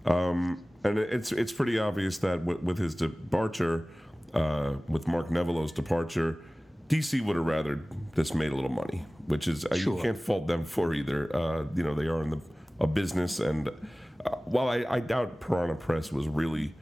Um, and it's it's pretty obvious that with, with his departure, uh, with Mark Nevelow's departure, DC would have rather this made a little money, which is uh, you can't fault them for either. Uh, you know they are in the a business, and uh, while I, I doubt Piranha Press was really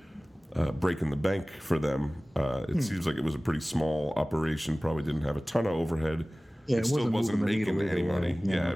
uh, breaking the bank for them, uh, Hmm. it seems like it was a pretty small operation. Probably didn't have a ton of overhead. Yeah, it it still wasn't wasn't making any money. way, yeah. yeah.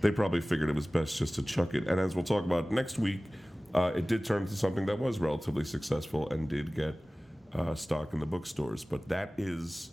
they probably figured it was best just to chuck it. And as we'll talk about next week, uh, it did turn into something that was relatively successful and did get uh, stock in the bookstores. But that is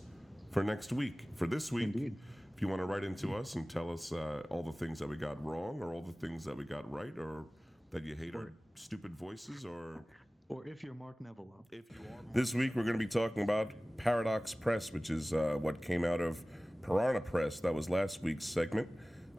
for next week. For this week, Indeed. if you want to write into us and tell us uh, all the things that we got wrong or all the things that we got right or that you hate our stupid voices or Or if you're Mark Nevelow. if you are. This week we're going to be talking about Paradox Press, which is uh, what came out of Piranha Press. That was last week's segment.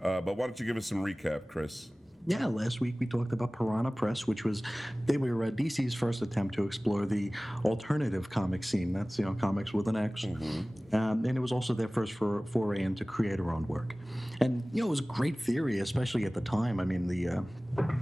Uh, but why don't you give us some recap, Chris? Yeah, last week we talked about Piranha Press, which was they were uh, DC's first attempt to explore the alternative comic scene. That's you know comics with an X, um, and it was also their first for, foray into creator-owned work. And you know it was great theory, especially at the time. I mean the uh,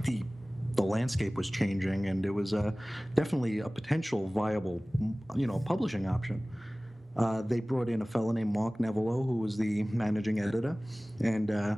the the landscape was changing, and it was uh, definitely a potential viable you know publishing option. Uh, they brought in a fellow named Mark Nevelow, who was the managing editor, and uh,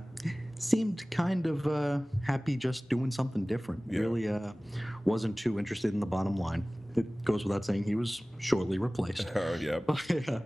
seemed kind of uh, happy just doing something different. Yeah. Really uh, wasn't too interested in the bottom line. It goes without saying he was shortly replaced yeah. by, uh,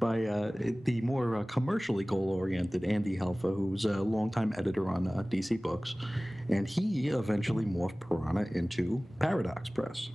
by uh, the more uh, commercially goal-oriented Andy Helfer, who's a longtime editor on uh, DC Books, and he eventually morphed Piranha into Paradox Press,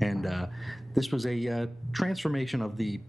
and uh, this was a uh, transformation of the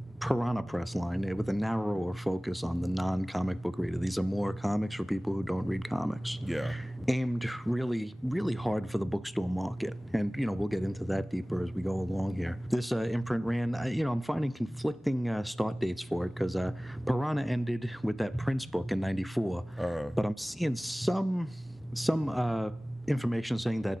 Piranha Press line uh, with a narrower focus on the non-comic book reader. These are more comics for people who don't read comics Yeah. aimed really, really hard for the bookstore market. And, you know, we'll get into that deeper as we go along here. This uh, imprint ran, I, you know, I'm finding conflicting uh, start dates for it because uh, Piranha ended with that Prince book in 94. Uh-huh. But I'm seeing some, some uh, information saying that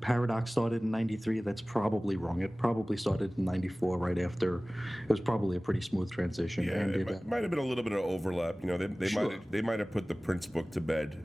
Paradox started in 93. That's probably wrong. It probably started in 94 right after. It was probably a pretty smooth transition. Yeah. and It it, might, might have been a little bit of overlap. You know, they, they Sure. might they might have put the Prince book to bed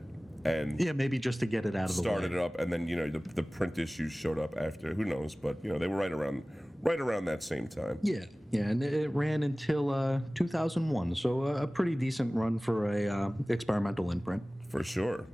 and yeah, maybe just to get it out of the way. started it up, and then you know the, the print issues showed up after. Who knows? But you know they were right around right around that same time. Yeah, yeah, and it- ran until uh, 2001, so a, a pretty decent run for a uh, experimental imprint. For sure.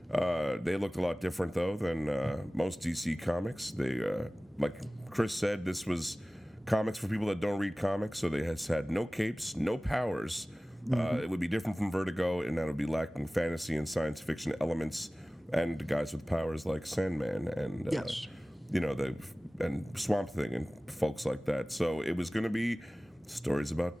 Uh, they looked a lot different though than uh, most DC comics. They uh, like Chris said, this was comics for people that don't read comics, so they has had no capes, no powers. Uh, it would be different from Vertigo, and that would be lacking fantasy and science fiction elements, and guys with powers like Sandman and uh, Yes. you know the and Swamp Thing and folks like that. So it was going to be stories about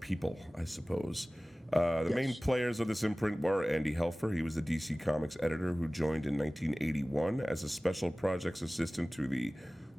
people, I suppose. Uh, the main players of this imprint were Andy Helfer. He was the DC Comics editor who joined in 1981 as a special projects assistant to the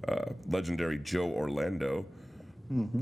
uh, legendary Joe Orlando.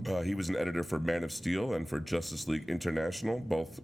Uh, he was an editor for Man of Steel and for Justice League International, both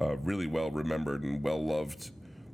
uh, really well remembered and well loved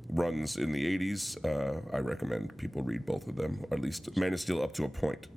runs in the 80s. Uh, I recommend people read both of them, or at least Man of Steel up to a point.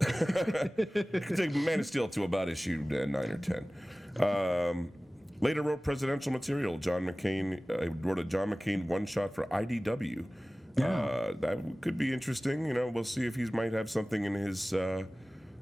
Take Man of Steel to about issue 9 or 10. Um, later wrote presidential material. John McCain uh, wrote a John McCain one shot for IDW. Uh, that could be interesting. You know, we'll see if he might have something in his uh,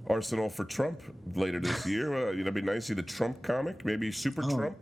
arsenal for Trump later this year. Uh, you know, it'd be nice to see the Trump comic, maybe Super Trump.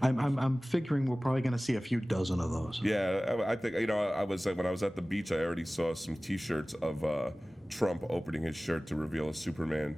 I'm, I'm, I'm figuring we're probably going to see a few dozen of those. Yeah, I, I think you know. I was when I was at the beach, I already saw some T-shirts of uh, Trump opening his shirt to reveal a Superman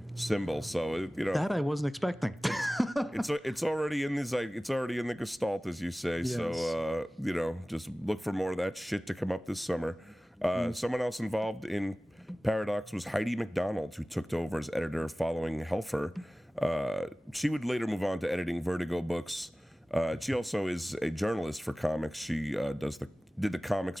symbol. So it- you know, That I wasn't expecting. it's it's already in this it's already in the gestalt, as you say. Yes. So uh, you know, just look for more of that shit to come up this summer. Uh, Someone else involved in Paradox was Heidi MacDonald, who took over as editor following Helfer. Uh, she would later move on to editing Vertigo books. Uh, she also is a journalist for comics. She uh, does the did the comics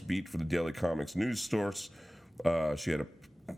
beat for the Daily Comics news source. Uh, she had a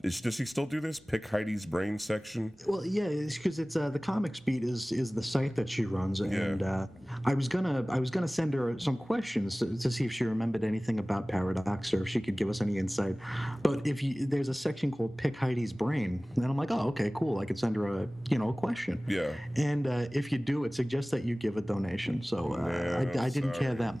is, does she still do this? Pick Heidi's brain section. Well, yeah, it's because it's uh, the Comics Beat is is the site that she runs, and uh, I was gonna I was gonna send her some questions to, to see if she remembered anything about Paradox or if she could give us any insight. But if you there's a section called Pick Heidi's Brain, and I'm like, oh, okay, cool. I could send her a you know a question. Yeah. And uh, if you do, it suggests that you give a donation. So uh, Yeah, I, I didn't care that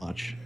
much.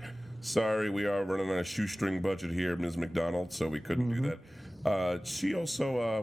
Sorry, we are running on a shoestring budget here, Ms. MacDonald, so we couldn't Mm-hmm. do that. Uh, she also uh,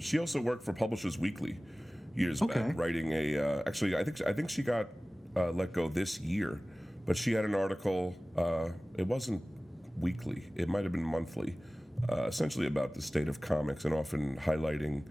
she also worked for Publishers Weekly years Okay. back, writing a. Uh, actually, I think I think she got uh, let go this year, but she had an article. Uh, it wasn't weekly; it might have been monthly, uh, essentially about the state of comics and often highlighting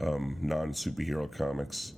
um, non superhero comics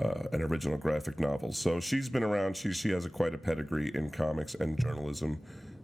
uh, and original graphic novels. So she's been around. She she has a quite a pedigree in comics and journalism,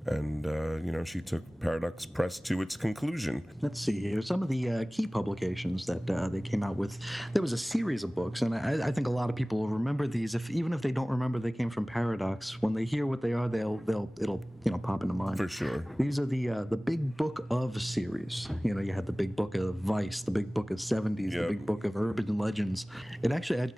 and uh, you know she took Paradox Press to its conclusion. Let's see here. Some of the uh, key publications that uh, they came out with. There was a series of books, and I, I think a lot of people will remember these. If even if they don't remember they came from Paradox, when they hear what they are, they'll they'll it'll you know pop into mind. For sure. These are the uh, the Big Book of series. You know, you had the Big Book of Vice, the Big Book of 70s, Yep. the Big Book of Urban Legends. It actually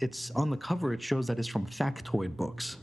it's on the cover. It shows that it's from Factoid Books,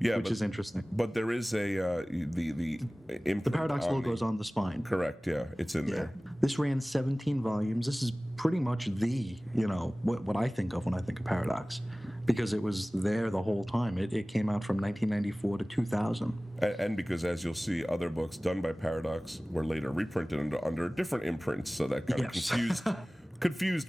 Yeah, which but, is interesting. but there is a uh, the the imprint The Paradox logo is on the spine. Correct. Yeah, it's in Yeah. there. This ran 17 volumes. This is pretty much the, you know, what, what I think of when I think of Paradox because it was there the whole time. It, it came out from 1994 to 2000. And, and because, as you'll see, other books done by Paradox were later reprinted under, under different imprints, so that kind of Yes. confused confused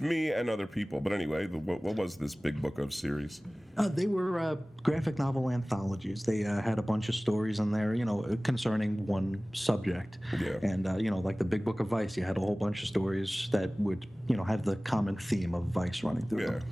me and other people. But anyway, what, what was this big book of series? Uh, they were uh, graphic novel anthologies. They uh, had a bunch of stories in there, you know, concerning one subject. Yeah. And, uh, you know, like the Big Book of Vice, you had a whole bunch of stories that would, you know, have the common theme of Vice running through them.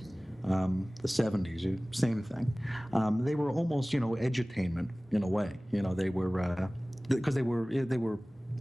um, the 70s, you- same thing. Um, they were almost, you know, edutainment in a way. You know, they were because they were they were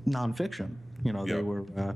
nonfiction. You know, Yeah. they were. Uh,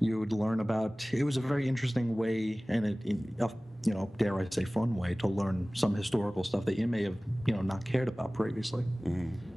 you would learn about. It was a very interesting way, and it, in, a, you know, dare I say, fun way to learn some historical stuff that you may have, you know, not cared about previously.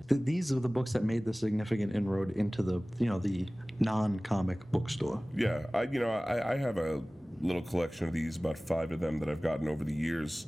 Th- these are the books that made the significant inroad into the, you know, the non-comic bookstore. Yeah, I you know I, I have a little collection of these, about five of them that I've gotten over the years,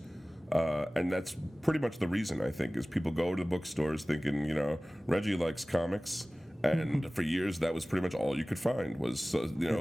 uh, and that's pretty much the reason I think is people go to the bookstores thinking you know Reggie likes comics, and for years that was pretty much all you could find was uh, you know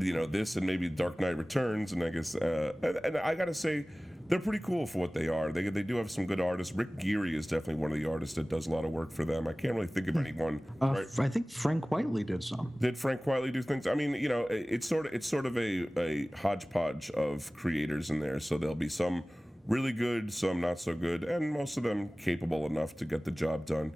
you know this and maybe Dark Knight Returns, and I guess uh, and, and I gotta say. They're pretty cool for what they are. They, they do have some good artists. Rick Geary is definitely one of the artists that does a lot of work for them. I can't really think of anyone. Uh, right- I think Frank Whiteley did some. did Frank Quitely do things? I mean, you know, it- it's sort of it's sort of a, a hodgepodge of creators in there. So there'll be some really good, some not so good, and most of them capable enough to get the job done.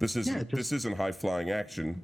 This isn't Yeah, just- this isn't high flying action,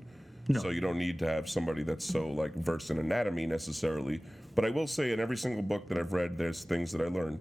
No. so you don't need to have somebody that's so like versed in anatomy necessarily. But I will say, in every single book that I've read, there's things that I learned,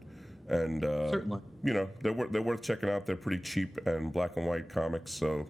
and uh, Certainly. you know, they're wor- they're worth checking out. They're pretty cheap and black and white comics. So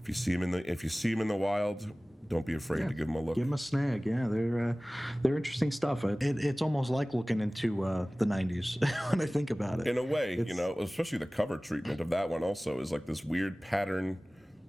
if you see them in the if you see them in the wild, don't be afraid Yeah. to give them a look. Give them a snag. Yeah, they're uh, they're interesting stuff. It, it's almost like looking into uh, the '90s when I think about it. in a way, you know, especially the cover treatment of that one also is like this weird pattern.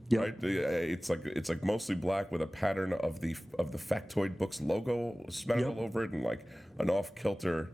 Yep. Right, uh, it's like it's like mostly black with a pattern of the of the Factoid Books logo smeared Yep. all over it, and like an off kilter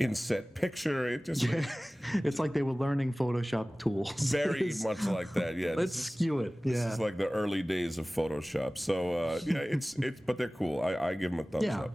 inset picture. It just like, it's like they were learning Photoshop tools. very much like that. Yeah, Let's is, skew it. Yeah. this is like the early days of Photoshop. So uh, yeah, it's it's but they're cool. I, I give them a thumbs Yeah. up.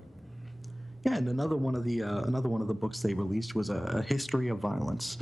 Yeah, and another one of the uh, another one of the books they released was a, a history of violence,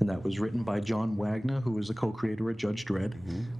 and that was written by John Wagner, who was a co-creator of Judge Dredd,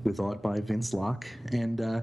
with art by Vince Locke. And uh,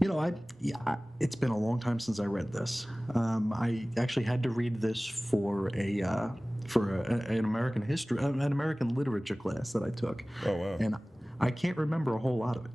you know, I, yeah, it's been a long time since I read this. Um, I actually had to read this for a uh, for a, an American history, uh, an American literature class that I took. Oh, wow. And I can't remember a whole lot of it.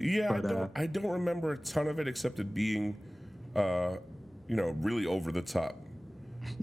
Yeah, I don't. uh, I don't remember a ton of it except it being, uh, you know, really over the top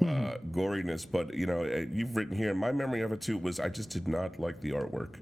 uh, goriness. But you know, uh, you've written here. My memory of it too was I just did not like the artwork.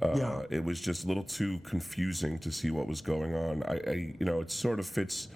Uh, Yeah. It was just a little too confusing to see what was going on. I, I, you know, it sort of fits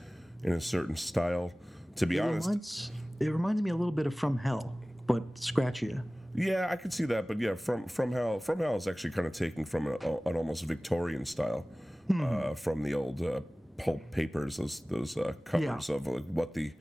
in a certain style. To be It honest, reminds, it reminds me a little bit of From Hell, but scratchier. Yeah, I could see that, but yeah, from from hell, from hell is actually kind of taken from a, a- an almost Victorian style uh, from the old uh, pulp papers, those those uh, covers of like what the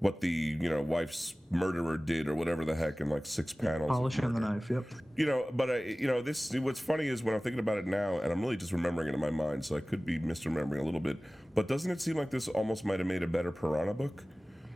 what the you know wife's murderer did or whatever the heck in like six panels. Polishing the knife. Yep. You know, but I, you know, this. What's funny is when I'm thinking about it now, and I'm really just remembering it in my mind, so I could be misremembering a little bit. But doesn't it seem like this almost might have made a better Piranha book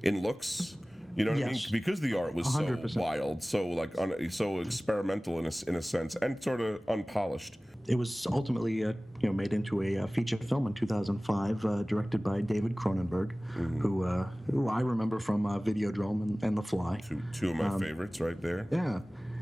in looks? You know what I mean? Yes. Because the art was so 100%. wild, so like un, so experimental in a, in a sense, and sort of unpolished. It was ultimately uh, you know made into a uh, feature film in 2005, uh, directed by David Cronenberg, Mm-hmm. who uh, who I remember from uh, Videodrome and, and The Fly. Two, two of my Um, favorites right there. Yeah.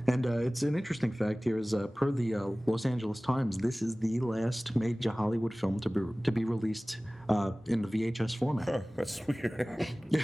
And uh, it's an interesting fact here is uh, per the uh, Los Angeles Times, this is the last major Hollywood film to be to be released uh, in the VHS format. Huh, that's weird.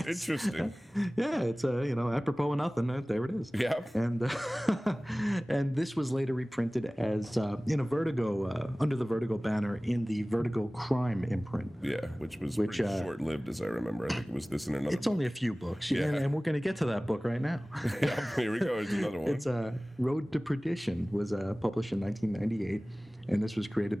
Interesting. yeah, it's uh, you know apropos of nothing. Uh, there it is. Yeah. And uh, and this was later reprinted as uh, in a Vertigo uh, under the Vertigo banner in the Vertigo Crime imprint. Yeah, which was Which, pretty uh, short-lived, as I remember. I think it was this and another. It's only a few books, Yeah. and, and we're going to get to that book right now. yeah, here we go. Here's another one. It's uh, Road to Perdition was uh, published in 1998, and this was created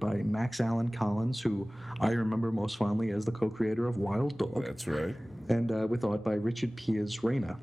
by Max Allan Collins, who I remember most fondly as the co-creator of Wild Dog, That's right. and uh, with art by Richard Piers Rayner.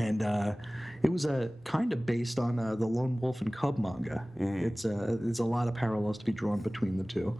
And uh, it was uh, kind of based on uh, the Lone Wolf and Cub manga. It's uh, there's a lot of parallels to be drawn between the two.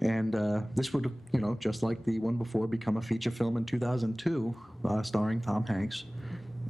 And uh, this would, you know, just like the one before, become a feature film in 2002, uh, starring Tom Hanks.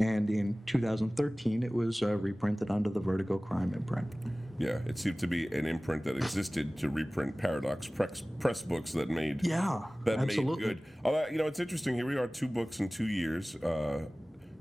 And in 2013, it was uh, reprinted under the Vertigo Crime imprint. Yeah, it seemed to be an imprint that existed to reprint Paradox press, press books that made Yeah, that absolutely. made good. Although, you know, it's interesting. Here we are, two books in two years, uh,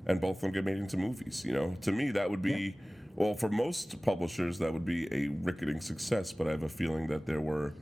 and both of them get made into movies. You know, to me, that would be well for most publishers that would be a ricketing success. But I have a feeling that there were,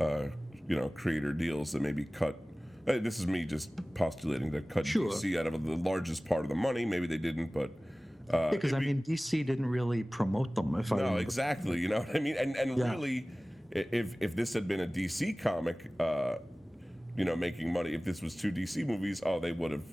uh, you know, creator deals that maybe cut. Uh, This is me just postulating that cut Sure. DC out of the largest part of the money. Maybe they didn't, but uh, Because I be- mean, DC didn't really promote them. If I no, remember. exactly. You know what I mean? And and Yeah. really, if if this had been a DC comic, uh, you know, making money, if this was two DC movies, oh, they would have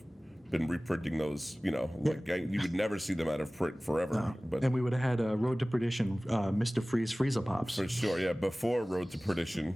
been reprinting those. You know, like you would never see them out of print forever. But and we would have had uh, Road to Perdition, uh, Mr. Freeze, Freezer Pops. for sure, yeah, before Road to Perdition,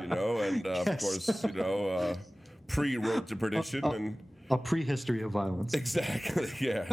you know, and uh, Yes. of course, you know, uh, pre Road to Perdition and. A prehistory of violence. Exactly. Yeah.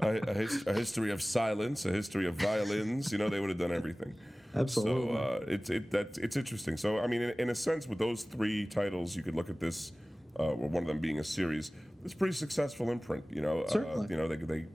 a, a, his, a history of silence, a history of violins. You know, they would have done everything. Absolutely. So uh, it's it that's it's interesting. So I mean, in, in a sense, with those three titles, you could look at this, uh, or one of them being a series. It's a pretty successful imprint. You know, uh, you know they they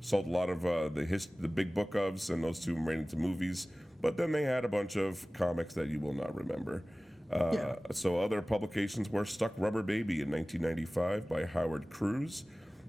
sold a lot of uh, the his, the big book ofs, and those two made into movies. But then they had a bunch of comics that you will not remember. Uh, Yeah. So other publications were Stuck Rubber Baby in 1995 by Howard Cruse.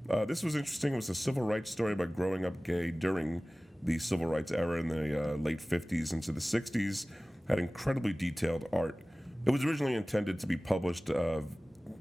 Uh, this was interesting. It was a civil rights story about growing up gay during the civil rights era in the uh, late 50s into the 60s. Had incredibly detailed art. It was originally intended to be published uh,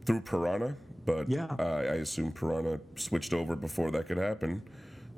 through Piranha but Yeah. I, assume Piranha switched over before that could happen,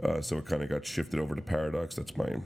uh, so it kind of got shifted over to Paradox. That's my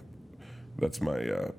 that's my uh,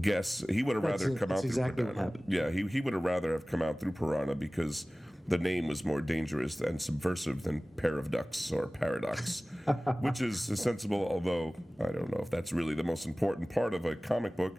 guess. He would have rather come out through Piranha. Yeah, he he would have rather have come out through Piranha because the name was more dangerous and subversive than Pair of Ducks or Paradox, which is sensible. Although I don't know if that's really the most important part of a comic book.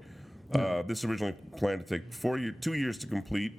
Uh, this originally planned to take four year, two years to complete,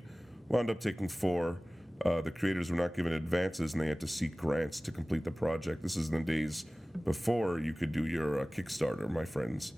wound up taking four. Uh, the creators were not given advances and they had to seek grants to complete the project. This is in the days before you could do your uh, Kickstarter, my friends.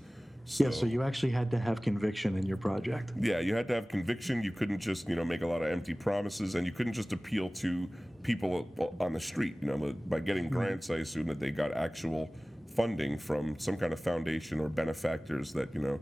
Yeah, so you actually had to have conviction in your project. yeah, you had to have conviction. You couldn't just, you know, make a lot of empty promises, and you couldn't just appeal to people on the street. You know, by getting grants, I assume that they got actual funding from some kind of foundation or benefactors that you know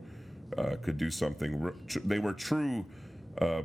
uh, could do something. They were true, uh,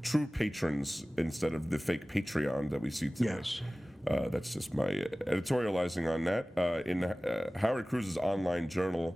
true patrons instead of the fake Patreon that we see today. Yes. Uh, that's just my editorializing on that. Uh, in uh, Howard Cruse's online journal,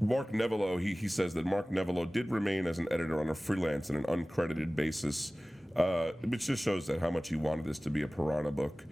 Mark Nevelow, he, he says that Mark Nevelow did remain as an editor on a freelance and an uncredited basis, uh, which just shows that how much he wanted this to be a Piranha book.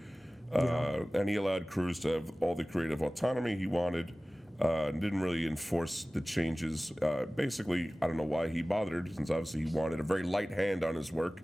Uh, And he allowed Cruse to have all the creative autonomy he wanted. Uh, and didn't really enforce the changes. Uh, basically, I don't know why he bothered, since obviously he wanted a very light hand on his work.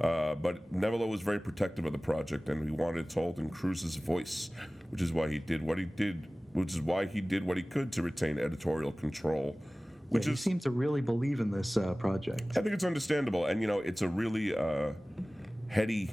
Uh, but Nevelow was very protective of the project, and he wanted it told in Cruse's voice, which is why he did what he did, which is why he did what he could to retain editorial control. Which yeah, is, you seem to really believe in this uh, project. I think it's understandable, and you know, it's a really uh, heady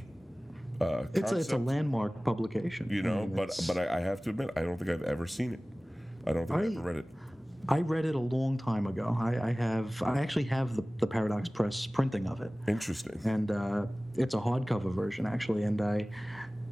uh, It's a, it's a landmark publication. you I know. mean, But it's- but I, I have to admit, I don't think I've ever seen it. I don't think I, I- ever read it. I read it a long time ago. I, I have I actually have the, the Paradox Press printing of it, Interesting. and uh, it's a hardcover version actually. And I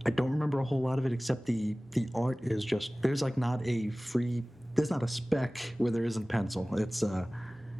I don't remember a whole lot of it except the the art is just there's like not a free there's not a speck where there isn't pencil. It's uh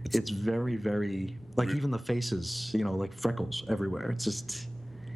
it's very very like even the faces you know like freckles everywhere. It's just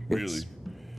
it's, Really?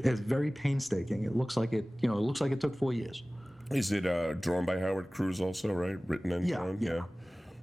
It's very painstaking. It looks like it you know it looks like it took four years. Is it uh, drawn by Howard Cruse also, right? Written and Yeah, drawn? yeah.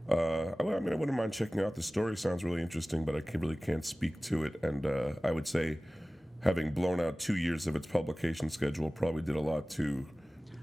Uh, I, I mean, I wouldn't mind checking out. The story sounds really interesting, but I really can't speak to it. And uh, I would say, having blown out two years of its publication schedule, probably did a lot to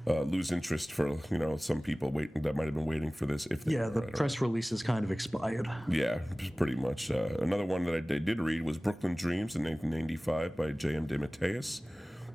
uh, lose interest for you know some people waiting that might have been waiting for this. If they Yeah, the I don't press release is kind of expired. yeah, pretty much. Uh, another one that I did, did read was Brooklyn Dreams in 1995 by J.M. DeMatteis.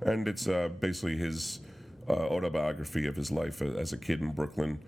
And it's uh, basically his uh, autobiography of his life as a kid in Brooklyn.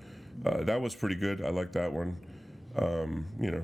Uh, that was pretty good. I like that one. Um, you know,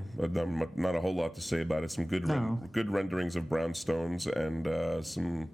not a whole lot to say about it. Some good, ren- No. good renderings of brownstones and uh, some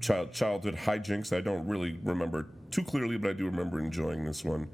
child childhood hijinks. I don't really remember too clearly, but I do remember enjoying this one.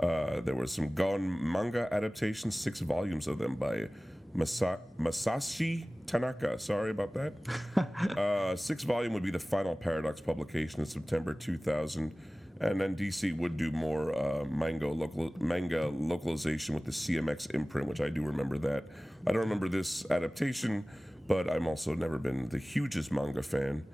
Uh, there was some Gon manga adaptations, six volumes of them by Masa- Masashi Tanaka. Sorry about that. uh, six volume would be the final Paradox publication in September 2000. And then DC would do more uh, manga, local, manga localization with the CMX imprint, which I do remember that. I don't remember this adaptation, but I'm also never been the hugest manga fan.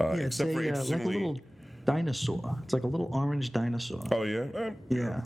Uh, Yeah, it's except a, for uh, like a little dinosaur. It's like a little orange dinosaur. oh, yeah? Uh, Yeah,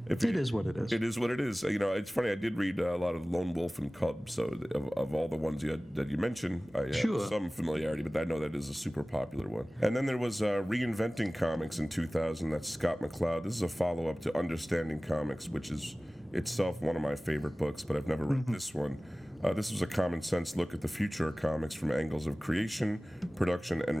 if it is what it is. It is what it is. You know, it's funny. I did read uh, a lot of Lone Wolf and Cub. So of, of all the ones you had, that you mentioned, I have Sure. some familiarity, but I know that is a super popular one. And then there was uh, reinventing comics in 2000. That's Scott McCloud. This is a follow up to Understanding Comics, which is itself one of my favorite books, but I've never read this one. Uh, this was a common sense look at the future of comics from angles of creation, production, and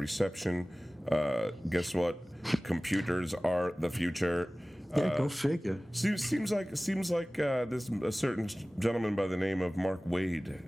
reception. Uh, guess what? Computers are the future. Yeah, Uh, go figure. Seems seems like seems like uh, this a certain gentleman by the name of Mark Waid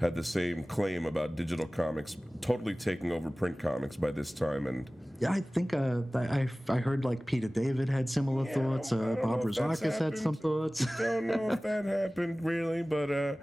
had the same claim about digital comics, totally taking over print comics by this time, and Yeah, I think uh, I, I I heard like Peter David had similar Yeah, thoughts. Uh, Bob know if that's Rozakis had some thoughts. don't know if that happened really, but uh,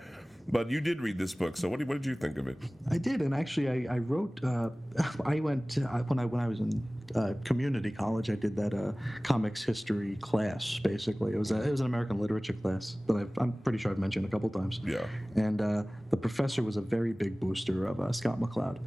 but you did read this book, so what did, what did you think of it? I did, and actually, I, I wrote. Uh, I went I, when I when I was in uh, community college. I did that uh, comics history class. Basically, it was a, it was an American literature class that I've, I'm pretty sure I've mentioned a couple times. Yeah. And uh, the professor was a very big booster of uh, Scott McCloud.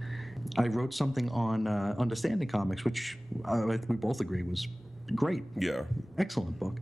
I wrote something on uh, understanding comics, which uh, we both agree was great Yeah, excellent book.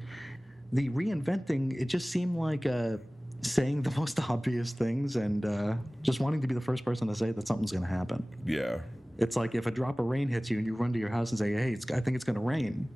The reinventing, it just seemed like a, saying the most obvious things and uh, just wanting to be the first person to say that something's going to happen. Yeah. It's like if a drop of rain hits you and you run to your house and say, "Hey, it's, I think it's going to rain."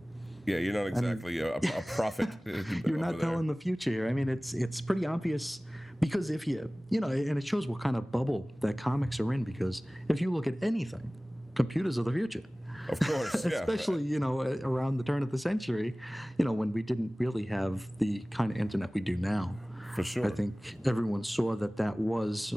Yeah, you're not exactly a, a prophet. You're not telling the future. I mean, it's it's pretty obvious because if you you know, and it shows what kind of bubble that comics are in. Because if you look at anything, computers are the future. Of course, yeah. Especially you know around the turn of the century, you know when we didn't really have the kind of internet we do now. For sure. I think everyone saw that that was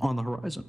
on the horizon.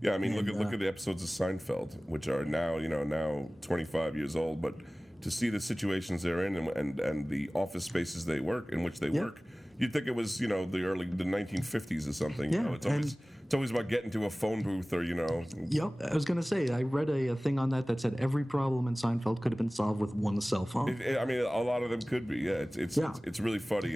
Yeah, I mean, look at look uh, at the episodes of Seinfeld, which are now you know now 25 years old, but to see the situations they're in and and, and the office spaces they work in which they Yeah. work, you'd think it was you know the early the 1950s or something. You Yeah, know, it's always and- it's always about getting to a phone booth or you know. Yep, I was gonna say I read a, a thing on that that said every problem in Seinfeld could have been solved with one cell phone. It, I mean, a lot of them could be. Yeah, it's it's, Yeah. it's it's really funny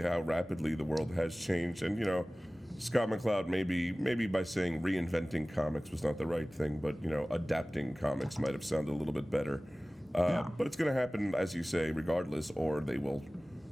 how rapidly the world has changed, and you know, Scott McCloud maybe maybe by saying reinventing comics was not the right thing, but you know, adapting comics might have sounded a little bit better. Uh, Yeah. But it's going to happen, as you say, regardless, or they will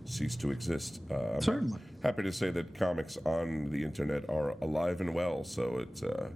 cease to exist. Uh, I'm Certainly. Happy to say that comics on the internet are alive and well, so it's uh,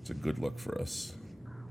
it's a good look for us.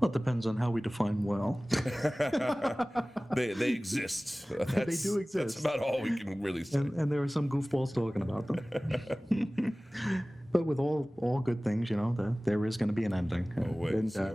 Well, it depends on how we define well. They they exist. That's, do exist. That's about all we can really say. and, and there are some goofballs talking about them. but with all all good things, you know, there, there is going to be an ending. Always, And, uh,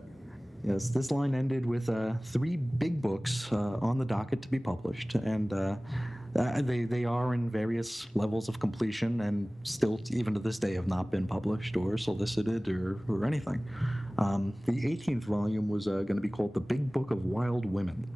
yes, this line ended with uh, three big books uh, on the docket to be published, and uh, they they are in various levels of completion, and still, even to this day, have not been published or solicited or, or anything. Um, the 18th volume was uh, going to be called "The Big Book of Wild Women."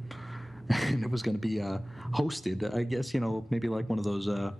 and it was going to be uh, hosted. I guess you know maybe like one of those uh,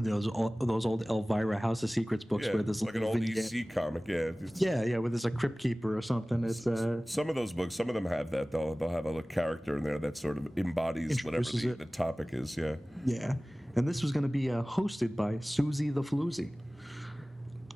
those ol- those old Elvira House of Secrets books Yeah, where there's like an old vignette- EC comic. Yeah. Yeah, yeah, where there's a crypt keeper or something. It's uh, Some of those books, some of them have that. They'll they'll have a little character in there that sort of embodies whatever the, the topic is. Yeah. yeah, and this was going to be uh, hosted by Susie the Floozy.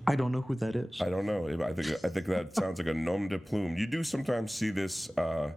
I don't know who that is. I don't know. I think I think that sounds like a nom de plume. You do sometimes see this. Uh,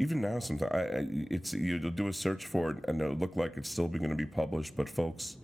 even now, sometimes I, I, it's you'll do a search for it and it'll look like it's still going to be published, but folks,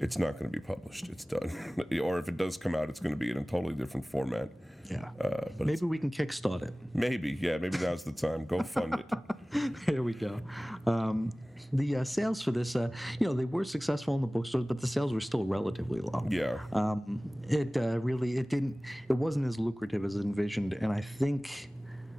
it's not going to be published. It's done. or if it does come out, it's going to be in a totally different format. yeah, Uh, but maybe we can kickstart it. maybe, yeah, maybe now's the time. Go fund it. Here we go. Um, the uh, sales for this, uh, you know, they were successful in the bookstores, but the sales were still relatively low. Yeah. um, it uh, really it didn't it wasn't as lucrative as envisioned and i think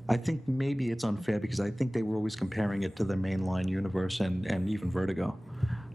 i think maybe it's unfair because i think they were always comparing it to the mainline universe and, and even vertigo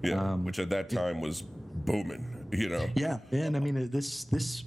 Yeah. Which at that time was booming. You know. yeah and i mean this this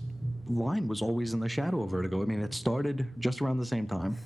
line was always in the shadow of vertigo i mean it started just around the same time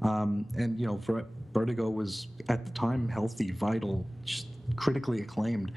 um, and you know vertigo was at the time healthy vital just critically acclaimed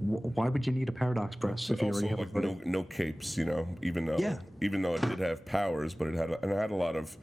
why would you need a paradox press if you also already have like no, no capes, you know, even though Yeah. even though it did have powers, but it had and it had a lot of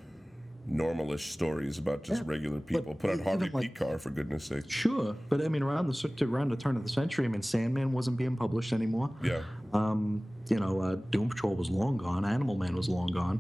normalish stories about just Yeah, regular people. Put out Harvey like- Pekar for goodness sake. Sure, but I mean, around the around the turn of the century, I mean, Sandman wasn't being published anymore. Yeah, Um, you know, uh, Doom Patrol was long gone. Animal Man was long gone.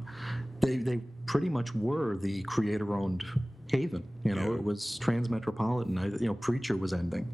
They they pretty much were the creator-owned haven. You know, Yeah. it was Transmetropolitan. I, you know, Preacher was ending.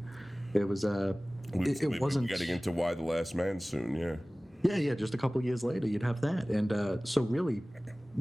It was uh, we, it, it wasn't. Getting into Y the Last Man soon. Yeah, Yeah, yeah. Just a couple years later, you'd have that, and uh, so really,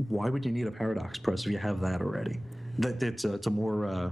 why would you need a paradox press if you have that already? That it's a, it's a more uh,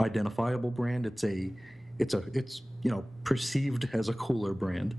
identifiable brand. It's a, it's a, it's you know perceived as a cooler brand.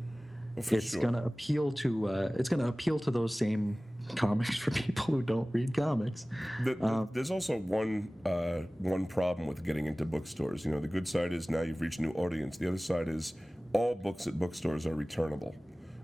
for it's sure. gonna appeal to uh, it's gonna appeal to those same comics for people who don't read comics. The, the, there's also one uh, one problem with getting into bookstores. You know, the good side is now you've reached a new audience. The other side is all books at bookstores are returnable,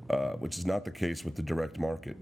uh, which is not the case with the direct market.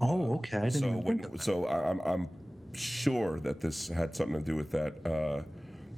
Oh, okay. I didn't So, even when, that. so I- I'm, I'm sure that this had something to do with that. Uh,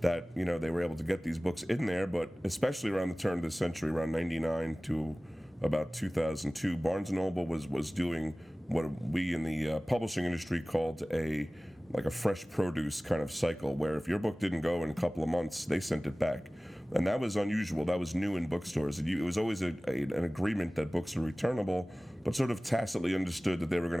that you know they were able to get these books in there, but especially around the turn of the century, around '99 to about 2002, Barnes and Noble was was doing what we in the uh, publishing industry called a like a fresh produce kind of cycle, where if your book didn't go in a couple of months, they sent it back. And that was unusual. That was new in bookstores. It it was always a, a, an agreement that books are returnable, but sort of tacitly understood that they were going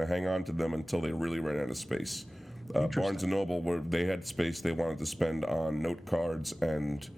to hang on to them until they really ran out of space. Uh, Barnes and Noble, where they had space they wanted to spend on note cards and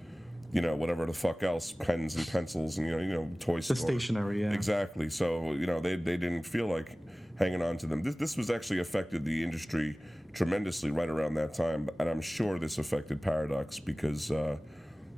you know, whatever the fuck else, pens and pencils, and you know, you know, toy The store. stationery, yeah. Exactly. So you know, they they didn't feel like hanging on to them. This this was actually affected the industry tremendously right around that time, and I'm sure this affected Paradox because. Uh,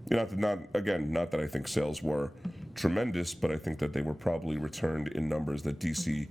you know, not, not again, not that I think sales were tremendous, but I think that they were probably returned in numbers that DC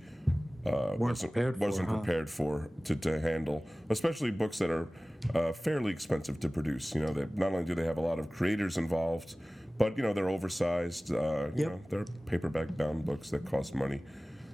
uh, wasn't prepared for, wasn't huh? prepared for to, to handle, especially books that are uh, fairly expensive to produce. You know, that not only do they have a lot of creators involved, but you know they're oversized. Uh, you know, they're paperback bound books that cost money.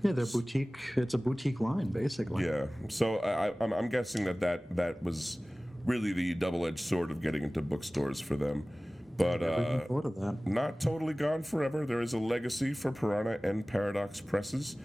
Yeah, they're boutique. It's a boutique line, basically. Yeah. So I, I, I'm, I'm guessing that, that that was really the double-edged sword of getting into bookstores for them. But uh, thought of that. not totally gone forever. There is a legacy for Piranha and Paradox presses.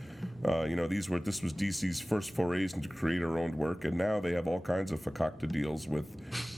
Uh, you know, these were this was DC's first forays into creator-owned work, and now they have all kinds of fakakta deals with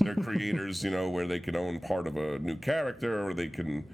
their creators. You know, where they can own part of a new character, or they can,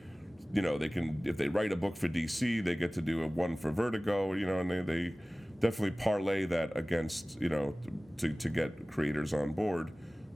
you know, they can if they write a book for DC, they get to do a one for Vertigo. You know, and they they definitely parlay that against you know to to get creators on board.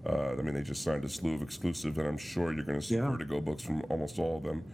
Uh, I mean, they just signed a slew of exclusives, and I'm sure you're going to see Yeah. Vertigo books from almost all of them.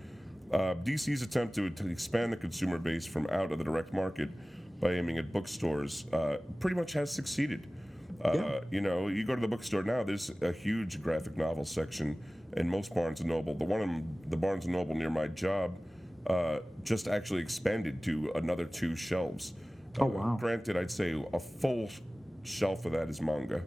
Uh, DC's attempt to, to expand the consumer base from out of the direct market by aiming at bookstores uh, pretty much has succeeded. Uh, Yeah. You know, you go to the bookstore now. There's a huge graphic novel section in most Barnes and Noble. The one in the Barnes and Noble near my job uh, just actually expanded to another two shelves. Oh, Uh, wow. Granted, I'd say a full shelf of that is manga,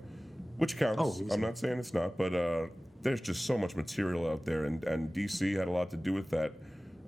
which counts. Oh. I'm not saying it's not, but uh, there's just so much material out there, and, and DC had a lot to do with that.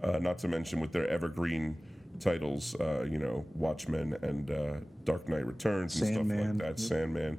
Uh, not to mention with their evergreen titles, uh, you know, Watchmen and uh, Dark Knight Returns and stuff like that. Sandman.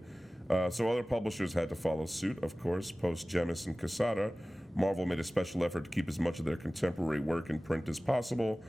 Uh, so other publishers had to follow suit, of course. Post Jemas and Quesada, Marvel made a special effort to keep as much of their contemporary work in print as possible,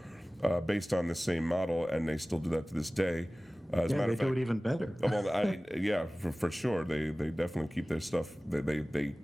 uh, based on the same model, and they still do that to this day. Uh, as a Yeah, matter they of do it even better. Well, I, yeah, for, for sure. They they definitely keep their stuff. They they, they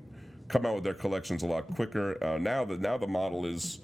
come out with their collections a lot quicker. Uh, now the now the model is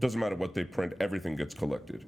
doesn't matter what they print, everything gets collected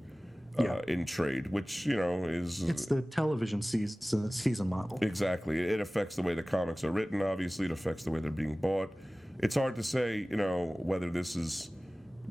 uh, Yeah. in trade, which you know is It's the television season, season model. exactly. It affects the way the comics are written. Obviously, it affects the way they're being bought. It's hard to say, you know, whether this is.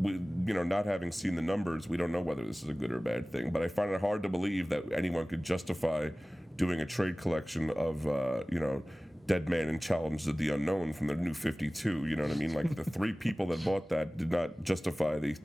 We, you know, not having seen the numbers, we don't know whether this is a good or bad thing. But I find it hard to believe that anyone could justify doing a trade collection of, uh, you know, Dead Man and Challenge of the Unknown from the New 52. You know what I mean? Like the three people that bought that did not justify the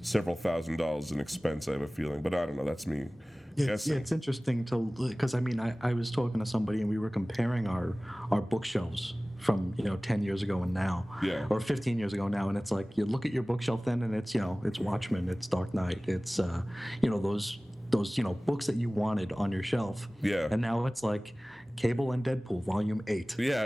several thousand dollars in expense. I have a feeling, but I don't know. That's me. It's, yeah, it's interesting to because I mean I, I was talking to somebody and we were comparing our our bookshelves from you know 10 years ago and now Yeah. or 15 years ago now and it's like you look at your bookshelf then and it's you know it's Watchmen it's Dark Knight it's uh you know those those you know books that you wanted on your shelf Yeah. and now it's like Cable and Deadpool volume 8 Yeah,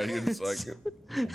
it's like.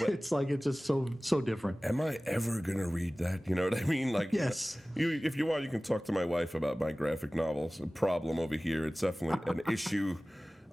it's like it's just so so different am I ever gonna read that? You know what I mean? Like, Yes. You, if you want, you can talk to my wife about my graphic novels A problem over here. It's definitely an issue,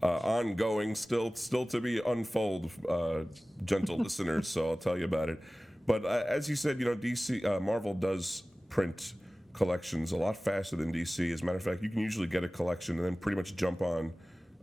uh, ongoing, still, still to be unfold, uh, gentle listeners. So I'll tell you about it. But uh, as you said, you know, DC, uh, Marvel does print collections a lot faster than DC. As a matter of fact, you can usually get a collection and then pretty much jump on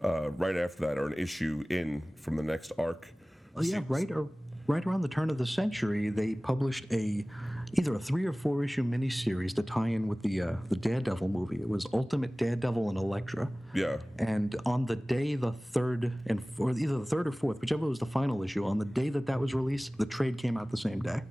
uh, right after that or an issue in from the next arc. Oh yeah, right or right around the turn of the century, they published a either a three or four issue miniseries to tie in with the uh, the Daredevil movie. It was Ultimate Daredevil and Elektra. Yeah. And on the day the third and or either the third or fourth, whichever was the final issue, on the day that that was released, the trade came out the same day.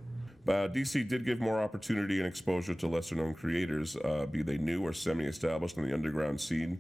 Uh, DC did give more opportunity and exposure to lesser known creators, uh, be they new or semi established in the underground scene.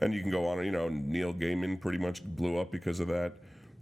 And you can go on, you know, Neil Gaiman pretty much blew up because of that.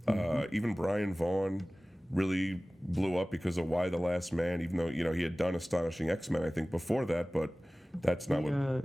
Uh, even Brian Vaughan really blew up because of Y the Last Man, even though, you know, he had done Astonishing X Men, I think, before that, but that's not He, what. uh,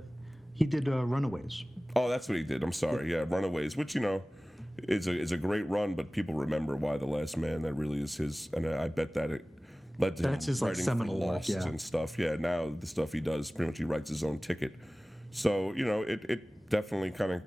he did uh, Runaways. Oh, that's what he did. I'm sorry. Yeah, Runaways, which you know is a is a great run, but people remember Y the Last Man. That really is his, and I I bet that it led to That's him his, like, writing seminal for work, Lost yeah. and stuff. Yeah, now the stuff he does, pretty much he writes his own ticket. So you know, it it definitely kind of,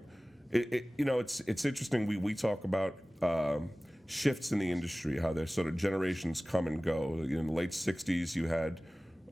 it, it you know, it's it's interesting. We we talk about. Um, shifts in the industry how their sort of generations come and go in the late 60s you had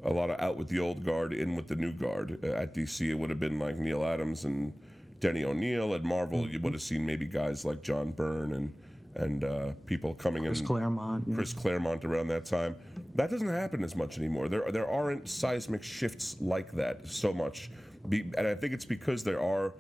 a lot of out with the old guard, in with the new guard. Uh, At DC, it would have been like Neal Adams and Denny O'Neil. At Marvel, you would have seen maybe guys like John Byrne and and uh, people coming Chris in. Chris Claremont. yeah. Chris Claremont around that time. That doesn't happen as much anymore. There there aren't seismic shifts like that so much, Be, and I think it's because there are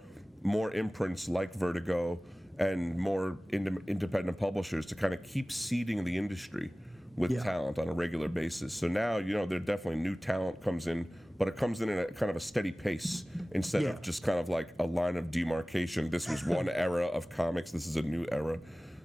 more imprints like Vertigo and more ind- independent publishers to kind of keep seeding the industry with Yeah. talent on a regular basis. So now you know there definitely new talent comes in. But it comes in at a kind of a steady pace instead Yeah. of just kind of like a line of demarcation. This was one era of comics. This is a new era.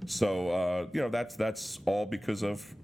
So uh, you know that's that's all because of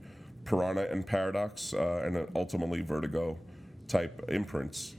Piranha and Paradox, uh, and ultimately Vertigo type imprints.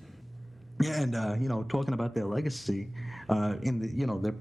Yeah, and uh, you know, talking about their legacy, uh, in the you know the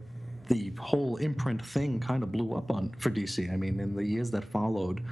the whole imprint thing kind of blew up on for DC. I mean, in the years that followed,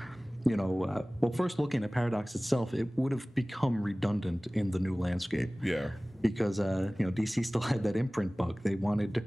you know, uh, well, first looking at Paradox itself, it would have become redundant in the new landscape Yeah, because uh, you know DC still had that imprint bug. They wanted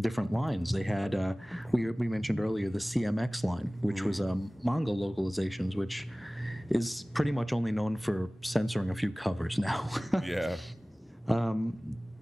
different lines. They had uh, we we mentioned earlier the CMX line, which was um, manga localizations, which is pretty much only known for censoring a few covers now. yeah,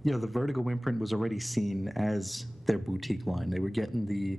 you know the Vertigo imprint was already seen as their boutique line. They were getting the,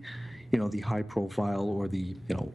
you know, the high profile or the you know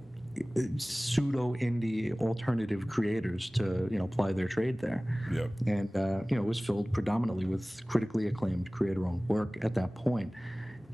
pseudo indie alternative creators to you know ply their trade there. yeah. And uh, you know it was filled predominantly with critically acclaimed creator-owned work at that point.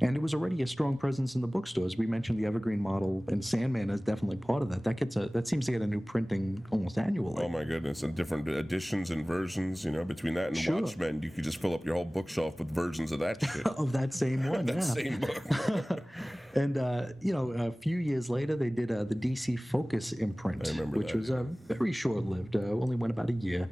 And it was already a strong presence in the bookstores. We mentioned the Evergreen model, and Sandman is definitely part of that. That gets a that seems to get a new printing almost annually. Oh my goodness, and different editions and versions. You know, between that and Sure. Watchmen, you could just fill up your whole bookshelf with versions of that shit. of that same one, that same book. And uh, you know, a few years later, they did uh, the DC Focus imprint, I remember which that, was uh, very short-lived. Uh, only went about a year,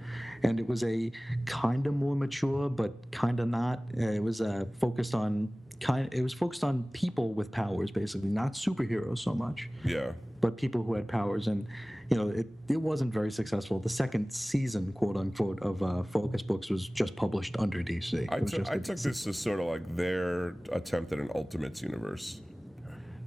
and it was a kind of more mature, but kind of not. Uh, it was uh, focused on kind. It was focused on people with powers, basically, not superheroes so much, yeah, but people who had powers. And you know, it, it wasn't very successful. The second season, quote unquote, of uh, Focus Books was just published under DC. I took just I a took DC this as sort of like their attempt at an Ultimates universe.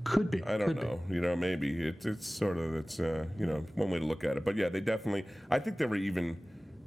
Could be. I don't could be. know. You know, maybe it, it's sort of it's uh, you know one way to look at it. But yeah, they definitely. I think there were even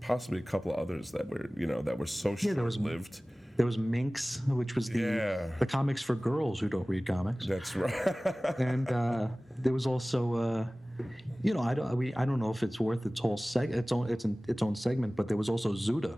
possibly a couple of others that were you know that were so Yeah, short lived. There was Minx, which was the Yeah. the comics for girls who don't read comics, That's right. and uh, there was also, uh, you know, I don't we, I don't know if it's worth its whole seg its own its its own segment, but there was also Zuda,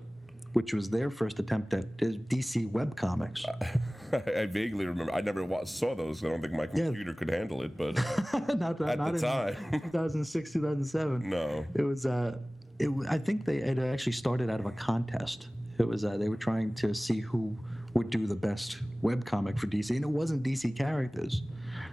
which was their first attempt at uh, DC web comics. I vaguely remember. I never wa- saw those. I don't think my Yeah. computer could handle it. But not at not the time. 2006 2007. no. It was. Uh, it, I think they it actually started out of a contest. It was. Uh, they were trying to see who would do the best web comic for DC, and it wasn't DC characters.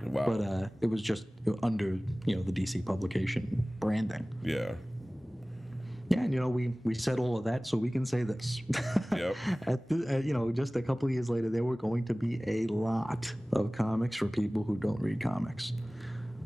Wow. but uh, it was just under you know the DC publication branding. yeah. Yeah, and you know we we said all of that, so we can say this. Yep. At the, uh, you know, just a couple of years later, there were going to be a lot of comics for people who don't read comics.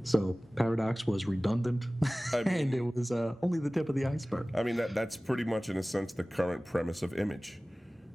So Paradox was redundant, I and it was uh, only the tip of the iceberg. I mean that that's pretty much in a sense the current premise of Image.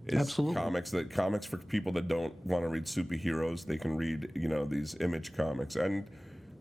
Is Absolutely. Comics that comics for people that don't want to read superheroes, they can read you know these Image comics, and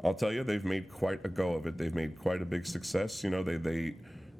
I'll tell you they've made quite a go of it. They've made quite a big success. You know they they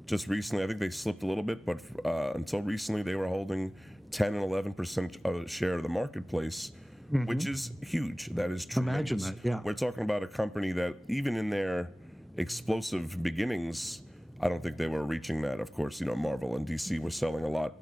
just recently I think they slipped a little bit, but uh, until recently they were holding 10 and 11 percent of share of the marketplace. Which is huge. That is tremendous. Mm-hmm. Imagine that, yeah. We're talking about a company that, even in their explosive beginnings, I don't think they were reaching that. Of course, you know, Marvel and DC were selling a lot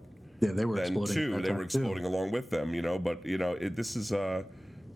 Yeah, they were then exploding. too. They were time, too. exploding along with them, you know. But you know, it, this is uh,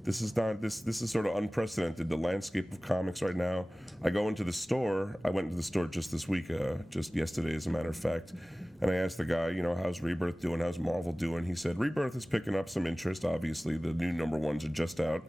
this is not this this is sort of unprecedented. The landscape of comics right now. I go into the store. I went into the store just this week, uh, just yesterday, as a matter of fact. And I asked the guy, you know, how's Rebirth doing? How's Marvel doing? He said Rebirth is picking up some interest. Obviously, the new number ones are just out.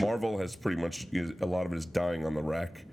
Marvel has pretty much a lot of it is dying on the rack,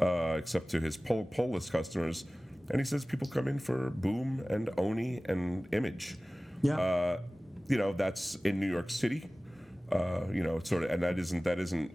uh, except to his pull, pull list customers. And he says people come in for Boom and Oni and Image. Yeah. Uh, you know, that's in New York City. Uh, you know, sort of, and that isn't that isn't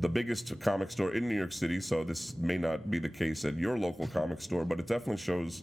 the biggest comic store in New York City. So this may not be the case at your local comic store, but it definitely shows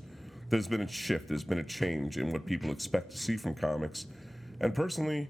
there's been a shift. There's been a change in what people expect to see from comics. And personally,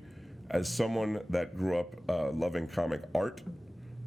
as someone that grew up uh, loving comic art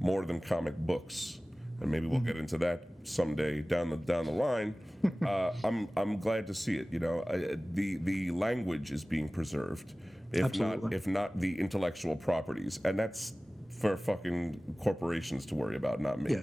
more than comic books, and maybe we'll get into that someday down the down the line. uh, I'm I'm glad to see it. You know, I, the the language is being preserved, if not if not the intellectual properties, and that's for fucking corporations to worry about, not me. Yeah.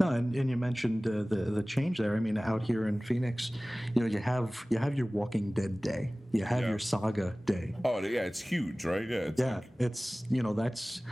No, and, and you mentioned uh, the the change there. I mean, out here in Phoenix, you know, you have you have your Walking Dead day, you have Yeah. your Saga day. Oh yeah, it's huge, right? Yeah. It's Yeah, it's you know that's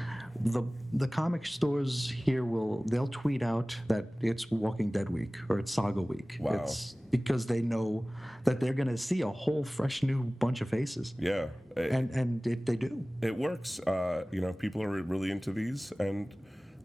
the the comic stores here will they'll tweet out that it's Walking Dead week or it's Saga week. Wow. It's because they know that they're going to see a whole fresh new bunch of faces, Yeah. It, and and it, they do. it works. Uh, you know, people are really into these, and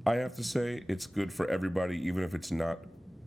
I have to say, it's good for everybody, even if it's not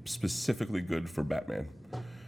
specifically good for Batman.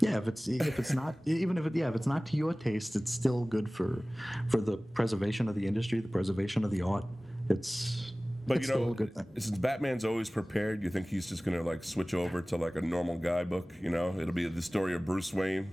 Yeah, if it's if it's not even if it yeah if it's not to your taste, it's still good for for the preservation of the industry, the preservation of the art. It's But it's you still know, a good thing. since Batman's always prepared, you think he's just gonna like switch over to like a normal guy book? You know, it'll be the story of Bruce Wayne,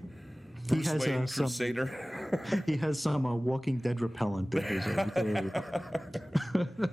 Bruce has, Wayne uh, some- Crusader. He has some uh, Walking Dead repellent uh,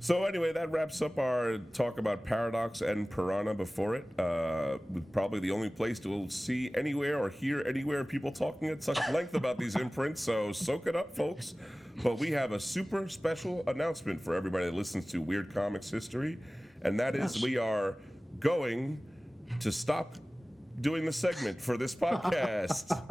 So anyway, that wraps up our talk about Paradox and Piranha before it. Uh, probably the only place to see anywhere or hear anywhere people talking at such length about these imprints. So soak it up, folks. But we have a super special announcement for everybody that listens to Weird Comics History, and that is we are going to stop doing the segment for this podcast.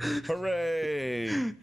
Hooray!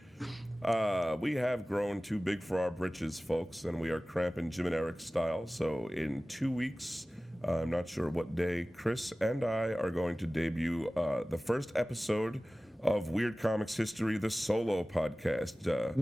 Uh, we have grown too big for our britches, folks, and we are cramping Jim and Eric style. So in two weeks, uh, I'm not sure what day, Chris and I are going to debut uh, the first episode of Weird Comics History, the solo podcast, uh,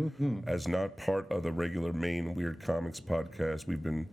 as not part of the regular main Weird Comics podcast. We've been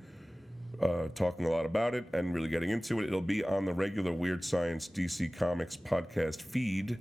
uh, talking a lot about it and really getting into it. It'll be on the regular Weird Science DC Comics podcast feed.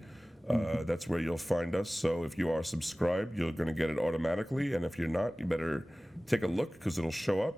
Uh, That's where you'll find us. So if you are subscribed, you're going to get it automatically. And if you're not, you better take a look because it'll show up.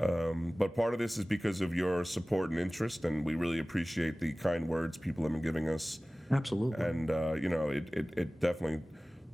Um, but part of this is because of your support and interest, and we really appreciate the kind words people have been giving us absolutely. and uh, you know it, it, it definitely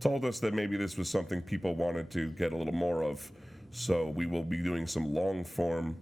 told us that maybe this was something people wanted to get a little more of so we will be doing some long form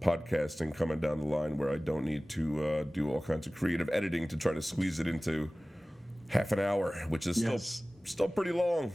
podcasting coming down the line where i don't need to uh, do all kinds of creative editing to try to squeeze it into half an hour which is Yes. still still pretty long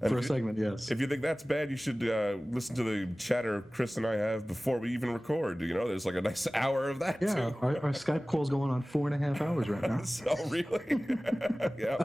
and For a you- segment, yes. if you think that's bad, you should uh, listen to the chatter Chris and I have before we even record. You know, there's like a nice hour of that yeah, too. our, our Skype call's going on four and a half hours right now. So really, yeah.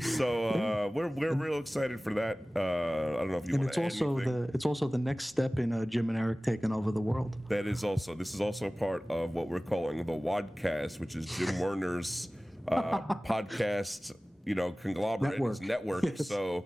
So uh, we're we're real excited for that. Uh, I don't know if you And it's also anything. the it's also the next step in uh, Jim and Eric taking over the world. That is also this is also part of what we're calling the Wadcast, which is Jim Werner's uh, podcast, you know, conglomerate Network. network. Yes. So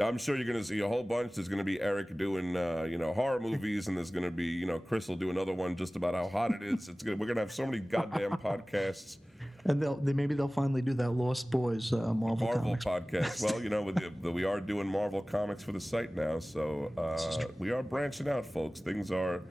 I'm sure you're going to see a whole bunch. There's going to be Eric doing, uh, you know, horror movies, and there's going to be, you know, Chris will do another one just about how hot it is. It's gonna, we're going to have so many goddamn podcasts. And they'll they, maybe they'll finally do that Lost Boys uh, Marvel, Marvel comics. podcast. Well, you know, with the, the, we are doing Marvel comics for the site now, so uh, we are branching out, folks. Things are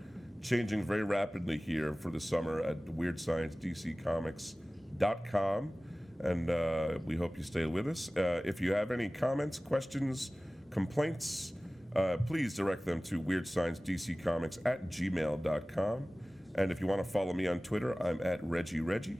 changing very rapidly here for the summer at WeirdScienceDCComics.com, and uh, we hope you stay with us. Uh, if you have any comments, questions, complaints, uh, please direct them to WeirdScienceDCComics at gmail.com. And if you want to follow me on Twitter, I'm at Reggie Reggie.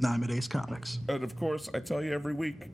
Now I'm at Ace Comics. And of course, I tell you every week,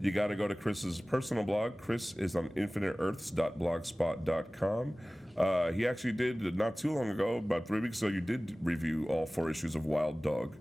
you got to go to Chris's personal blog. Chris is on infiniteearths.blogspot.com. Uh, he actually did not too long ago, about three weeks ago, you did review all four issues of Wild Dog,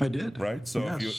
I did. right? So Yes. if you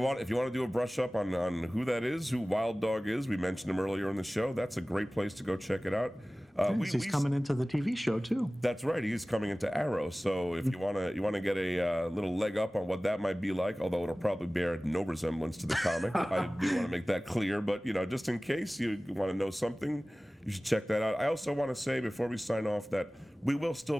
want if you want to do a brush up on on who that is, who Wild Dog is, we mentioned him earlier in the show. That's a great place to go check it out. Uh, we- he's we- coming into the TV show too. that's right. He's coming into Arrow. So if you wanna you wanna get a uh, little leg up on what that might be like, although it'll probably bear no resemblance to the comic. I do want to make that clear. But you know, just in case you want to know something, you should check that out. I also want to say before we sign off that we will still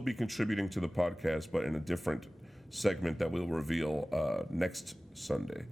be contributing to the podcast, but in a different segment that we'll reveal uh, next Sunday.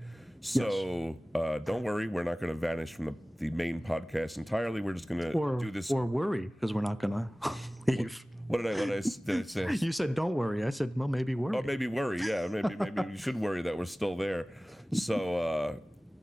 So uh, don't worry, we're not going to vanish from the, the main podcast entirely. We're just going to do this. or worry because we're not gonna leave. what did I what I, did I say? You said don't worry. I said well maybe worry. Oh, maybe worry. Yeah, maybe maybe you should worry that we're still there. So uh,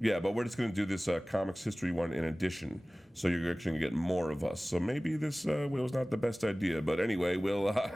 yeah, but we're just going to do this uh, comics history one in addition. So you're actually going to get more of us. So maybe this uh, was not the best idea, but anyway, we'll uh,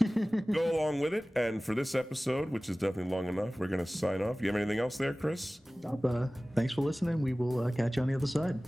go along with it. And for this episode, which is definitely long enough, we're going to sign off. You have anything else there, Chris? Uh, thanks for listening. We will uh, catch you on the other side.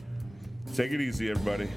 Take it easy, everybody.